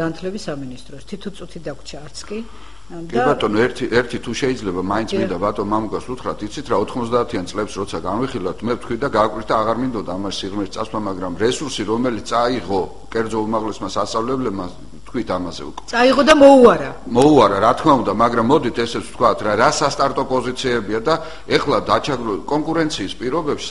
განათლების სამინისტროს. თითო წუთი დაგჭა არც კი. კი ბატონო ერთი ერთი თუ შეიძლება მაინც მინდა ბატონო მამუკას უთხრათ იცით რა 90-იან წლებს როცა განვიხილავთ მე ვთქვი და გააკვირდა აღარ მინდოდა ამას სიღრმეში წასვლა მაგრამ რესურსი რომელიც წაიღო კერძო უმაღლესმა სასწავლებლებმა თქვით ამაზე უკვე. წაიღო და მოუარა. მოუარა, რა თქმა უნდა, მაგრამ მოდით ესეც ვთქვათ რა, რა სასტარტო პოზიციებია და ეხლა დაჩაგრო კონკურენციის პირობებში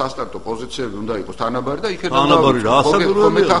სასტარტო პოზიციები უნდა იყოს თანაბარი და იქეთ უნდა თანაბარი რა ასაგურებია.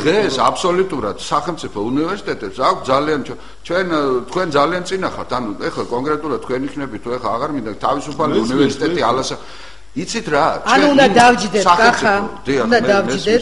დღეს აბსოლუტურად სახელმწიფო უნივერსიტეტებს აქვს ძალიან ჩვენ თქვენ ძალიან წინა ხართ, ანუ ეხლა კონკრეტულად თქვენ იქნებით თუ ეხლა აღარ მინდა თავისუფალი უნივერსიტეტი ალასა იცით რა? ანუ უნდა დავჯდეთ, ხახა. უნდა დავჯდეთ.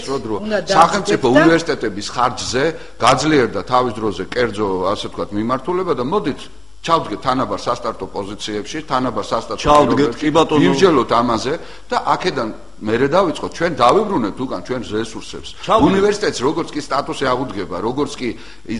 სახელმწიფო უნივერსიტეტების ხარჯზე გაძლიერდა თავის დროზე კერძო, ასე ვთქვათ, მიმართულება და მოდით ჩავდგეთ თანაბარ სასტარტო პოზიციებში, თანაბარ სასტარტო ჩავდგეთ კი ბატონო. მივჯელოთ ამაზე და აქედან მერე დავიწყოთ, ჩვენ დავიბრუნებთ უკან ჩვენს რესურსებს. უნივერსიტეტს როგორც კი სტატუსი აღუდგება, როგორც კი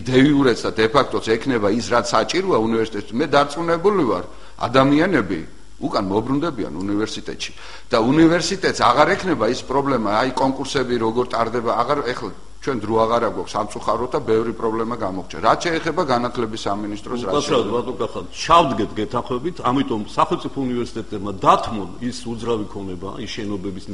დეიურეც და დეფაქტოც ექნება ის რაც საჭიროა უნივერსიტეტს, მე დარწმუნებული ვარ, ადამიანები უკან მოbrunდებიან უნივერსიტეტში და უნივერსიტეტს აღარ ექნება ის პრობლემა, აი კონკურსები როგორ ტარდება, აღარ ეხლა ჩვენ დრო აღარ აქვს სამწუხაროდ და ბევრი პრობლემა გამოგჭა. რაც შეეხება განათლების სამინისტროს რაც შეეხება. ბატონო, ბატონო, ჩავდგეთ გეთახმებით, ამიტომ სახელმწიფო უნივერსიტეტებმა დათმონ ის უძრავი ქონება, ის შენობების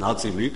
ნაწილი,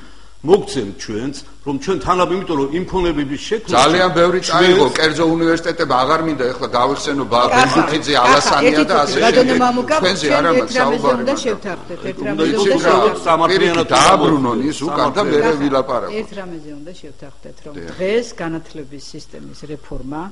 მოგცემ ჩვენც რომ ჩვენ თანაბ იმიტომ რომ იმ ფონებების შექმნა ძალიან ბევრი წაიღო კერძო უნივერსიტეტები აღარ მინდა ეხლა გავიხსენო ბაბენჯუთიძე ალასანია და ასე შემდეგ. ჩვენზე არა მაგ საუბარი და შევთანხმდეთ ერთ რამეზე უნდა შევთანხმდეთ სამართლიანად დააბრუნონ ის უკან და მე ვილაპარაკო ერთ რამეზე უნდა შევთანხმდეთ რომ დღეს განათლების სისტემის რეფორმა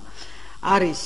არის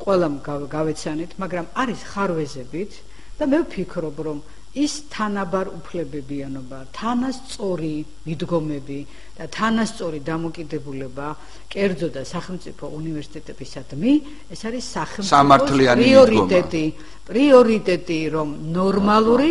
ყველამ გავეცანით, მაგრამ არის ხარვეზებით და მე ვფიქრობ, რომ ის თანაბარ უფლებებიანობა, თანასწორი მიდგომები და თანასწორი დამოკიდებულება კერძო და სახელმწიფო უნივერსიტეტებისადმი, ეს არის სახელმწიფოს პრიორიტეტი, პრიორიტეტი, რომ ნორმალური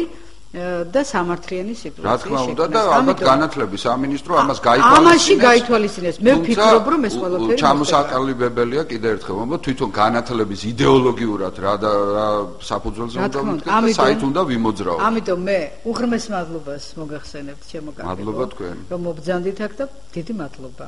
და სამართლიანი სიტუაცია. რა თქმა უნდა და ალბათ განათლების სამინისტრო ამას გაითვალისწინებს. ამაში გაითვალისწინებს. მე ვფიქრობ, რომ ეს ყველაფერი ჩამოსაყალიბებელია კიდე ერთხელ, მაგრამ თვითონ განათლების იდეოლოგიურად რა და რა საფუძველზე უნდა ვიქნათ და საით უნდა ვიმოძრაოთ. ამიტომ მე უღრმეს მადლობას მოგახსენებთ ჩემო კაცო. მადლობა თქვენ. რომ მობძანდით აქ და დიდი მადლობა.